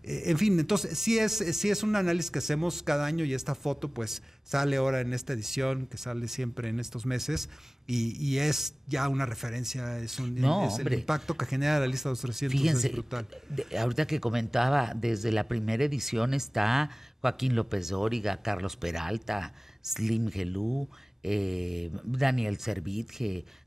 eh, en fin, entonces sí es, sí es un análisis que hacemos cada año y esta foto pues sale ahora en esta edición, que sale siempre en estos meses, y, y es ya una referencia, es, un, No, es el impacto que genera la lista de los 300 Fíjense, es brutal. de- ahorita que comentaba, desde la primera edición está Joaquín López Dóriga, Carlos Peralta, Slim Gelú, eh, Daniel Servitje,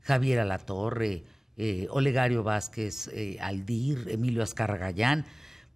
Javier Alatorre, eh, Olegario Vázquez eh, Aldir, Emilio Azcarragayán,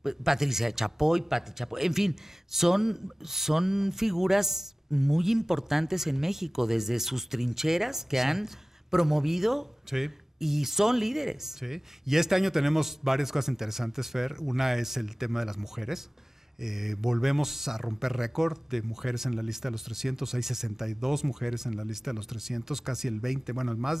P- Patricia Chapoy, Pati Chapoy, en fin, son, son figuras muy importantes en México, desde sus trincheras que han promovido Sí. y son líderes. Sí, y este año tenemos varias cosas interesantes, Fer. Una es el tema de las mujeres. Eh, volvemos a romper récord de mujeres en la lista de los 300. Hay 62 mujeres en la lista de los 300, casi el 20, bueno, más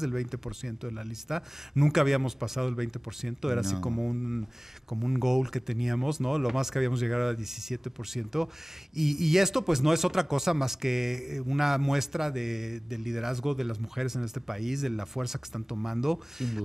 del 20% de la lista. Nunca habíamos pasado el 20%, era así como un, como un goal que teníamos, ¿no? Lo más que habíamos llegado era 17%. Y, y esto pues no es otra cosa más que una muestra de- del liderazgo de las mujeres en este país, de la fuerza que están tomando.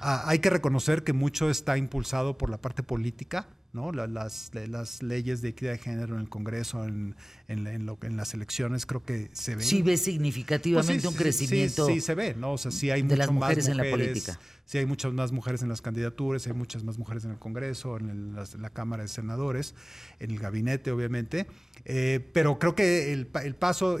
Ah, hay que reconocer que mucho está impulsado por la parte política, ¿no? La- las, las leyes de equidad de género en el Congreso, en, en en lo, en las elecciones, creo que se ven. Sí ves Pues sí, significativamente sí, un sí, crecimiento. Sí, sí se ve, ¿no? O sea, sí hay de mucho las más mujeres en la mujeres, política. Sí hay muchas más mujeres en las candidaturas, hay muchas más mujeres en el Congreso, en el- la Cámara de Senadores, en el gabinete, obviamente. Eh, pero creo que el, el paso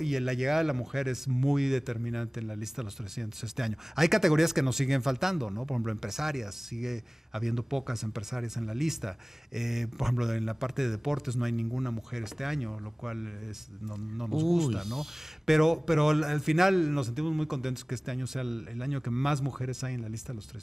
y la llegada de la mujer es muy determinante en la lista de los 300 este año. Hay categorías que nos siguen faltando, ¿no? Por ejemplo, empresarias, sigue habiendo pocas empresarias en la lista. Eh, por ejemplo, en la parte de deportes no hay ninguna mujer este año, lo cual es- no, no nos Uy. gusta, ¿no? Pero, pero al, al final nos sentimos muy contentos que este año sea el, el año que más mujeres hay en la lista de los 300.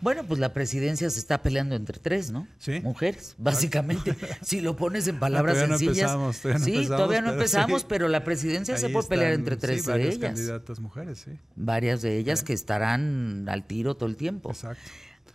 Bueno, pues la presidencia se está peleando entre tres, ¿no? Sí. Mujeres, básicamente. si lo pones en palabras todavía no sencillas. empezamos, todavía no sí, empezamos, todavía no pero empezamos, sí. pero la presidencia se puede pelear entre tres sí, de varias ellas. candidatas mujeres, sí. Varias de ellas que estarán al tiro todo el tiempo. Exacto.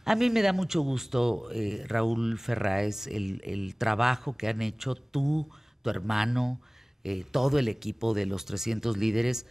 A mí me da mucho gusto, eh, Raúl Ferráez, el, el trabajo que han hecho tú, tu hermano, eh, todo el equipo de los 300 líderes,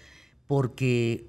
porque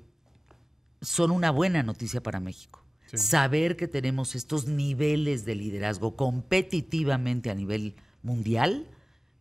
son una buena noticia para México. Saber que tenemos estos niveles de liderazgo competitivamente a nivel mundial,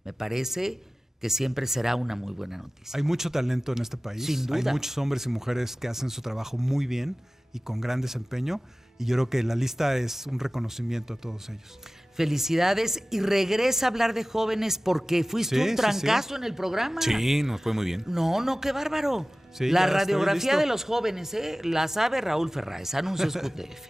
me parece que siempre será una muy buena noticia. Hay mucho talento en este país. Sin duda. Hay muchos hombres y mujeres que hacen su trabajo muy bien y con gran desempeño. Y yo creo que la lista es un reconocimiento a todos ellos. Felicidades y regresa a hablar de jóvenes porque fuiste Sí, un sí, trancazo en el programa. Sí, nos fue muy bien. No, no, qué bárbaro. Sí, la radiografía de los jóvenes, ¿eh? La sabe Raúl Ferráez, anuncios QTF.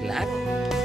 Claro.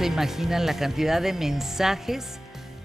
Se imaginan la cantidad de mensajes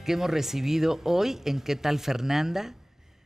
que hemos recibido hoy en ¿Qué tal Fernanda?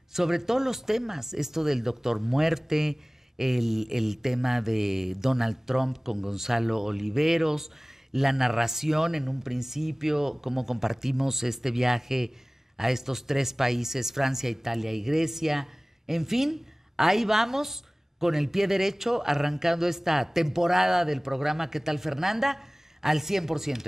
Sobre todos los temas, esto del doctor muerte, el, el tema de Donald Trump con Gonzalo Oliveros, la narración en un principio, cómo compartimos este viaje a estos tres países, Francia, Italia y Grecia. En fin, ahí vamos con el pie derecho, arrancando esta temporada del programa ¿Qué tal Fernanda? Al 100%,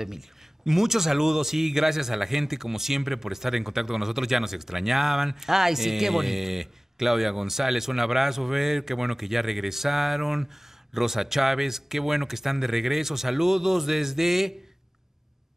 Emilio. Muchos saludos y gracias a la gente, como siempre, por estar en contacto con nosotros. Ya nos extrañaban. Eh, Ay, sí, qué bonito. Claudia González, un abrazo, Fer. Qué bueno que ya regresaron. Rosa Chávez, qué bueno que están de regreso. Saludos desde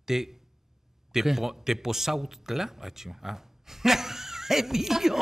Te, Tepo- Tepozautla. Ah, Emilio.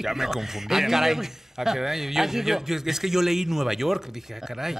ya me confundí. Ah, caray. Ah, caray. Yo- Ah, yo- digo- yo- es que yo leí Nueva York. Dije, ah, caray.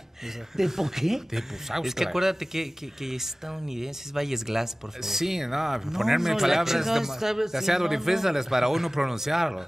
¿De por qué? Tepozautla. Es que acuérdate que, que, que estadounidense es Valles Glass, por favor. Sí, no, ponerme no, la palabras demasiado difíciles para uno pronunciarlo.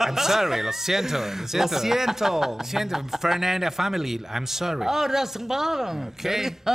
I'm sorry, lo siento. Lo siento. Lo siento, Fernanda Family, I'm sorry. Oh, no, es malo. Ok.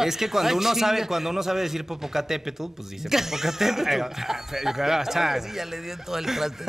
Es que cuando Ay, uno chinga. sabe, cuando uno sabe decir Popocatépetl, pues dice Popocatépetl. Sí, ya le dio todo el traste.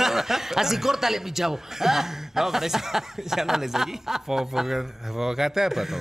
Así córtale, mi chavo. Ah, No, pero ya no les seguí. Popocatépetl.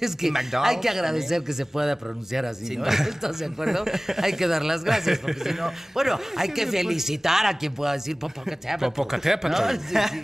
Es que McDonald's hay que agradecer que se pueda pronunciar así, Sí, ¿no? no. ¿Estás de acuerdo? Hay que dar las gracias, porque si no... Bueno, hay que felicitar a quien pueda decir Popocatépetl. Popocatépetl. ¿no? Sí, sí.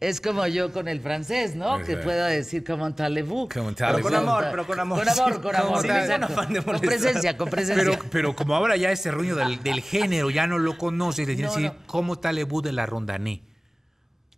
Es como yo con el francés, ¿no? Que pueda decir como talebú. Como Pero con amor, pero con amor. Con amor, con amor. Afán de con presencia, con presencia. Pero, pero como ahora ya este rollo del, del género ya no lo conoces, le tienes No, que decir, no. ¿cómo está Lebu de la Rondané?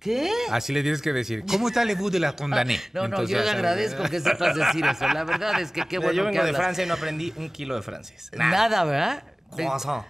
¿Qué? Así le tienes que decir, ¿cómo está Lebu de la Rondané? No, no, Entonces, yo le agradezco que sepas decir eso. La verdad es que qué bueno yo que vengo de. Francia y no aprendí un kilo de francés. Nada, ¿verdad? Croissant.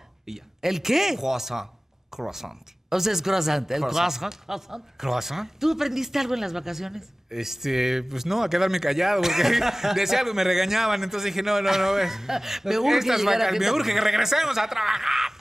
¿El qué? Croissant. Croissant. O sea, es croissant. El Croissant. croissant. croissant. ¿Tú aprendiste algo en las vacaciones? Este, pues no, a quedarme callado, porque decía algo y me regañaban, entonces dije, no, no, no, ves. Me urge Estas llegar a vacas- que me te- urge que regresemos a trabajar.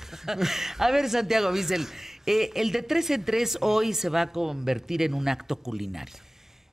A ver, Santiago Bissell, eh, el de tres en tres hoy se va a convertir en un acto culinario.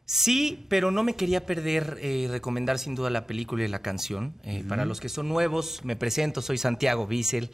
Sí, pero no me quería perder eh, recomendar sin duda la película y la canción. Eh, Para los que son nuevos, me presento, soy Santiago Bissell.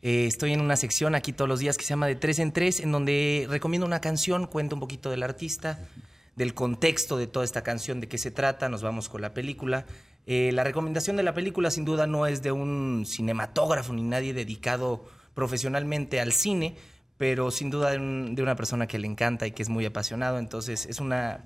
Eh, estoy en una sección aquí todos los días que se llama De Tres en Tres, en donde recomiendo una canción, cuento un poquito del artista, del contexto de toda esta canción, de qué se trata, nos vamos con la película. La recomendación de la película sin duda no es de un cinematógrafo ni nadie dedicado profesionalmente al cine, pero sin duda de, un- de una persona que le encanta y que es muy apasionado. Entonces es una,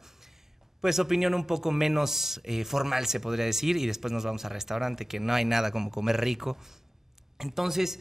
pues opinión un poco menos eh, formal, se podría decir, y después nos vamos al restaurante, que no hay nada como comer rico. Entonces,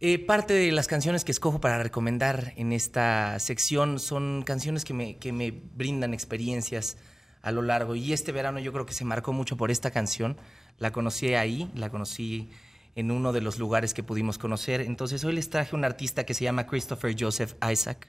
eh, parte de las canciones que escojo para recomendar en esta sección son canciones que me, que me brindan experiencias a lo largo. Y este verano yo creo que se marcó mucho por esta canción. La conocí ahí, la conocí en uno de los lugares que pudimos conocer. Entonces hoy les traje un artista que se llama Christopher Joseph Isaac,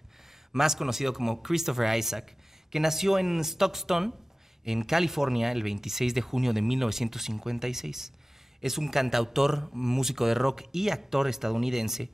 más conocido como Christopher Isaac, que nació en Stockton, en California, el 26 de junio de 1956. Es un cantautor, músico de rock y actor estadounidense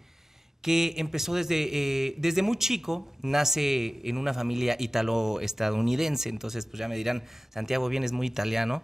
que empezó desde, eh, desde muy chico, nace en una familia italo-estadounidense, entonces pues ya me dirán, Santiago vienes muy italiano.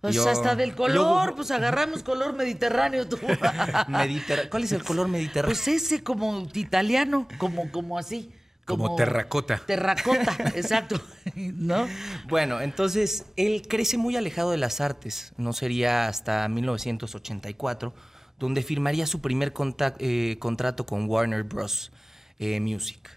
Pues Yo- hasta del color, Luego- pues agarramos color mediterráneo tú. ¿Cuál es el color mediterráneo? pues ese como italiano, como, como así, Como terracota. Terracota, exacto. ¿No? Bueno, entonces él crece muy alejado de las artes. No sería hasta 1984, donde firmaría su primer eh, contrato con Warner Bros. eh, Music.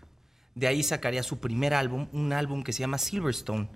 De ahí sacaría su primer álbum, un álbum que se llama Silverstone,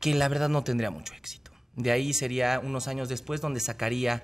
que la verdad no tendría mucho éxito. De ahí sería unos años después donde sacaría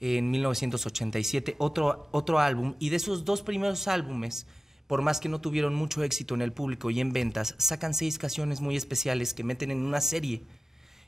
en 1987 otro, otro álbum y de esos dos primeros álbumes, por más que no tuvieron mucho éxito en el público y en ventas, sacan seis canciones muy especiales que meten en una serie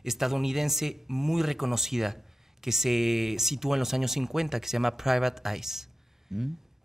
estadounidense muy reconocida que se sitúa en los años 50 que se llama Private Eyes.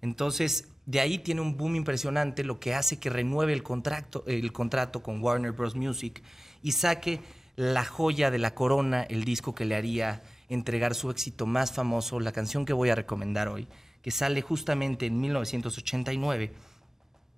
Entonces, de ahí tiene un boom impresionante, lo que hace que renueve el contrato, el contrato con Warner Bros. Music y saque la joya de la corona, el disco que le haría entregar su éxito más famoso, la canción que voy a recomendar hoy, que sale justamente en 1989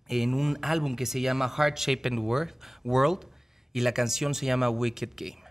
en un álbum que se llama Heart Shaped World, World y la canción se llama Wicked Game.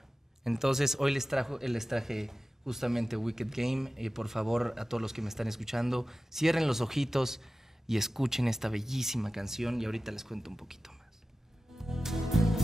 Entonces, hoy les, trajo, les traje justamente Wicked Game. Eh, por favor, a todos los que me están escuchando, cierren los ojitos y escuchen esta bellísima canción y ahorita les cuento un poquito más.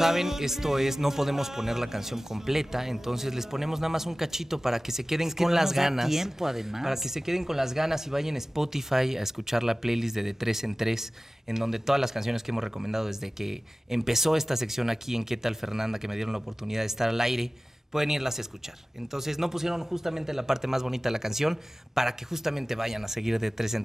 saben, esto es, no podemos poner la canción completa, entonces les ponemos nada más un cachito para que se queden Es que con no las nos da ganas. tiempo, además. Para que se queden con las ganas y vayan a Spotify a escuchar la playlist de De 3 en 3, en donde todas las canciones que hemos recomendado desde que empezó esta sección aquí en ¿Qué tal Fernanda? que me dieron la oportunidad de estar al aire, pueden irlas a escuchar. Entonces no pusieron justamente la parte más bonita de la canción para que justamente vayan a seguir de 3 en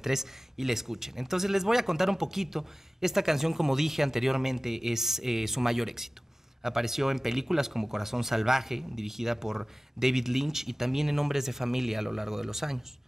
3 y la escuchen. Entonces les voy a contar un poquito. Esta canción, como dije anteriormente, es eh, su mayor éxito. Apareció en películas como Corazón Salvaje, dirigida por David Lynch, y también en Hombres de Familia a lo largo de los años.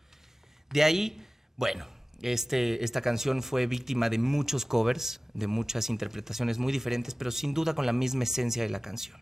De ahí, bueno, este, esta canción fue víctima de muchos covers, de muchas interpretaciones muy diferentes, pero sin duda con la misma esencia de la canción.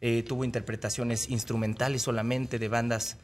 Eh, tuvo interpretaciones instrumentales solamente de bandas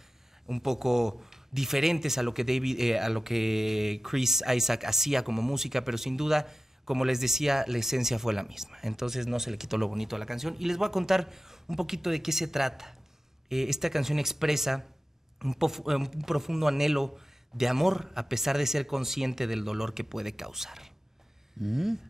un poco diferentes a lo que David, eh, a lo que Chris Isaac hacía como música, pero sin duda, como les decía, la esencia fue la misma. Entonces no se le quitó lo bonito a la canción. Y les voy a contar un poquito de qué se trata. Eh, esta canción expresa un, profundo anhelo de amor a pesar de ser consciente del dolor que puede causar.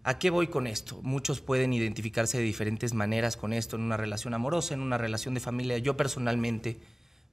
¿A qué voy con esto? Muchos pueden identificarse de diferentes maneras con esto, en una relación amorosa, en una relación de familia. Yo personalmente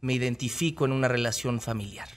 me identifico en una relación familiar.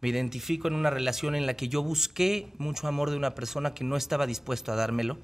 Me identifico en una relación en la que yo busqué mucho amor de una persona que no estaba dispuesto a dármelo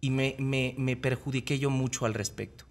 y me, me- me perjudiqué yo mucho al respecto.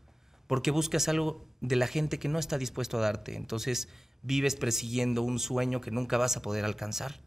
Porque buscas algo de la gente que no está dispuesto a darte. Entonces vives persiguiendo un sueño que nunca vas a poder alcanzar.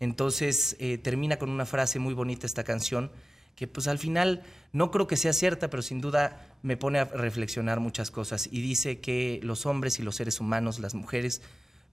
Entonces eh, termina con una frase muy bonita esta canción, que pues al final no creo que sea cierta, pero sin duda me pone a reflexionar muchas cosas. Y dice que los hombres y los seres humanos, las mujeres,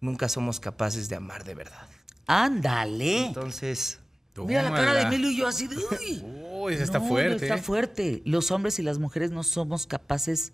nunca somos capaces de amar de verdad. Ándale. Entonces, Mira la cara de. Emilio y yo así de. Uy, Uy, esa está No, fuerte. Está ¿eh? fuerte. Los hombres y las mujeres no somos capaces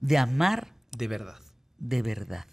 de amar de verdad. de verdad.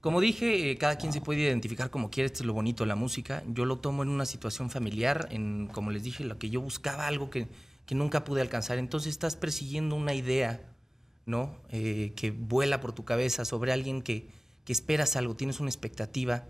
Como dije, eh, cada quien se puede identificar como quiere, esto es lo bonito de la música. Yo lo tomo en una situación familiar, en, como les dije, lo que yo buscaba algo que, que nunca pude alcanzar. Entonces estás persiguiendo una idea, ¿no? Eh, que vuela por tu cabeza sobre alguien que, que esperas algo, tienes una expectativa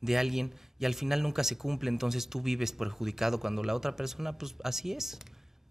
de alguien y al final nunca se cumple, entonces tú vives perjudicado cuando la otra persona, pues así es.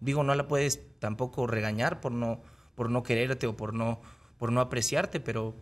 Digo, no la puedes tampoco regañar por no, por no quererte o por no, por no apreciarte, pero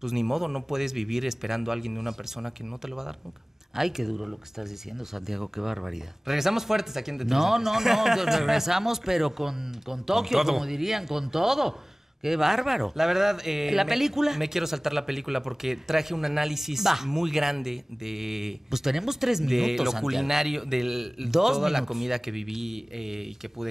pues ni modo, no puedes vivir esperando a alguien de una persona que no te lo va a dar nunca. Ay, qué duro lo que estás diciendo, Santiago, qué barbaridad. Regresamos fuertes aquí en De Tres No, no, no, regresamos, pero con, con Tokio, como dirían, con todo. Qué bárbaro. La verdad. eh, ¿La me- película? Me quiero saltar la película porque traje un análisis muy grande de, Pues tenemos tres de minutos. lo Santiago. culinario, de Dos toda la comida que viví eh, y que pude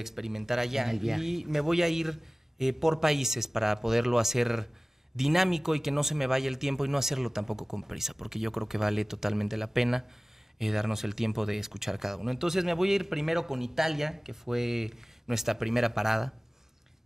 experimentar allá. En el viaje. Y me voy a ir eh, por países para poderlo hacer dinámico y que no se me vaya el tiempo y no hacerlo tampoco con prisa, porque yo creo que vale totalmente la pena eh, darnos el tiempo de escuchar cada uno. Entonces me voy a ir primero con Italia, que fue nuestra primera parada.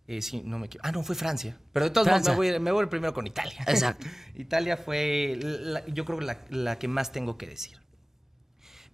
Eh, sí, no me equivoco. Ah, no, fue Francia. Pero de todos modos me voy, me voy primero con Italia. Exacto. Italia fue, la- yo creo la, la que más tengo que decir.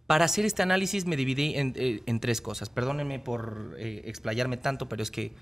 Para hacer este análisis me dividí en, eh, en tres cosas. Perdónenme por eh, explayarme tanto, pero es que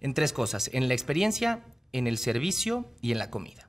en tres cosas. En la experiencia, en el servicio y en la comida.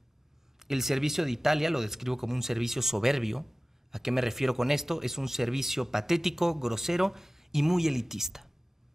El servicio de Italia lo describo como un servicio soberbio. ¿A qué me refiero con esto? Es un servicio patético, grosero y muy elitista.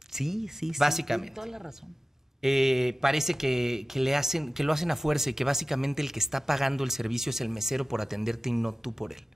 Sí, sí, sí. Básicamente. Toda la razón. Eh, parece que, que le hacen, que lo hacen a fuerza y que básicamente el que está pagando el servicio es el mesero por atenderte y no tú por él.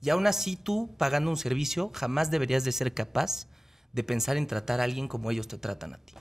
Y aún así tú, pagando un servicio, jamás deberías de ser capaz de pensar en tratar a alguien como ellos te tratan a ti.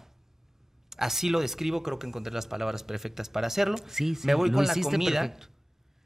Así lo describo, creo que encontré las palabras perfectas para hacerlo. Sí, sí, Me voy con la comida. perfecto.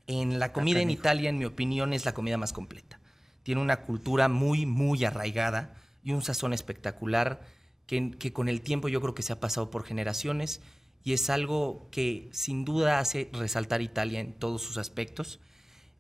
En la comida en. Italia, en mi opinión, es la comida más completa. Tiene una cultura muy, muy arraigada y un sazón espectacular que, que con el tiempo yo creo que se ha pasado por generaciones y es algo que sin duda hace resaltar Italia en todos sus aspectos.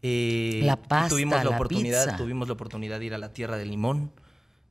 Eh, La pasta, tuvimos la, la oportunidad, pizza. tuvimos la oportunidad de ir a la Tierra del Limón,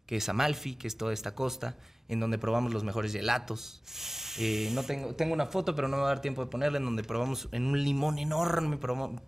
que es Amalfi, que es toda esta costa, en donde probamos los mejores gelatos. Eh, no tengo, tengo una foto, pero no me va a dar tiempo de ponerla, en donde probamos en un limón enorme,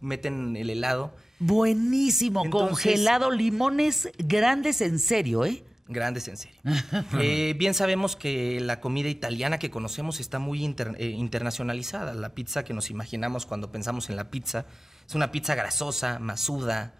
meten el helado. Buenísimo, Entonces- congelado, limones grandes en serio, ¿eh? Grandes en serio. Eh, bien sabemos que la comida italiana que conocemos está muy inter- eh, internacionalizada. La pizza que nos imaginamos cuando pensamos en la pizza es una pizza grasosa, masuda,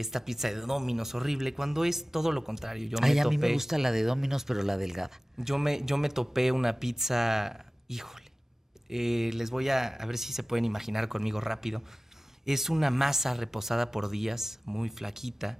esta pizza de Domino's horrible, cuando es todo lo contrario. Yo me Ay, a mí me gusta la de Domino's, pero la delgada. Yo me, yo me topé una pizza, híjole. eh, les voy a, a ver si se pueden imaginar conmigo rápido. Es una masa reposada por días, muy flaquita,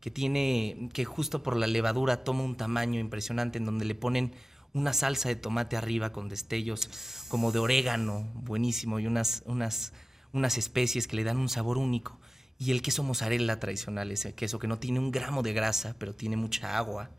que tiene, que justo por la levadura toma un tamaño impresionante en donde le ponen una salsa de tomate arriba con destellos como de orégano, buenísimo, y unas, unas, unas especies que le dan un sabor único. Y el queso mozzarella tradicional, ese queso que no tiene un gramo de grasa, pero tiene mucha agua.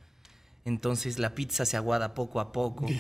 Entonces la pizza se aguada poco a poco.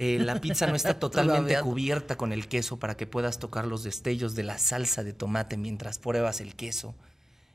Eh, la pizza no está totalmente cubierta con el queso para que puedas tocar los destellos de la salsa de tomate mientras pruebas el queso.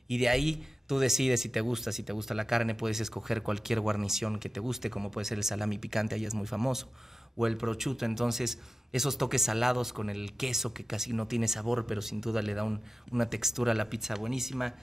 Y de ahí tú decides si te gusta, si te gusta la carne, puedes escoger cualquier guarnición que te guste, como puede ser el salami picante, ahí es muy famoso, o el prosciutto. Entonces, esos toques salados con el queso que casi no tiene sabor, pero sin duda le da un- una textura a la pizza buenísima,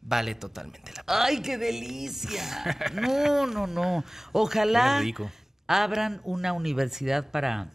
vale totalmente la pena. ¡Ay, qué delicia! No, no, no. Ojalá rico. abran una universidad para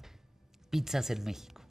pizzas en México.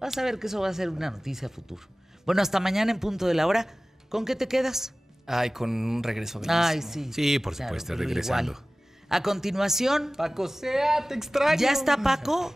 Vas a ver que eso va a ser una noticia a futuro. Bueno, hasta mañana en punto de la hora. ¿Con qué te quedas? Ay, con un regreso bellísimo. Ay, sí. Sí, por Claro, supuesto, regresando. igual. A continuación, Paco sea, te extraño. ¿ya está Paco?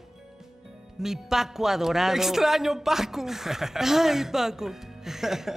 Mi Paco adorado. Extraño, Paco. Ay, Paco.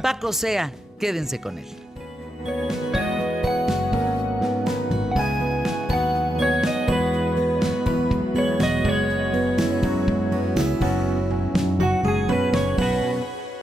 Paco sea, quédense con él.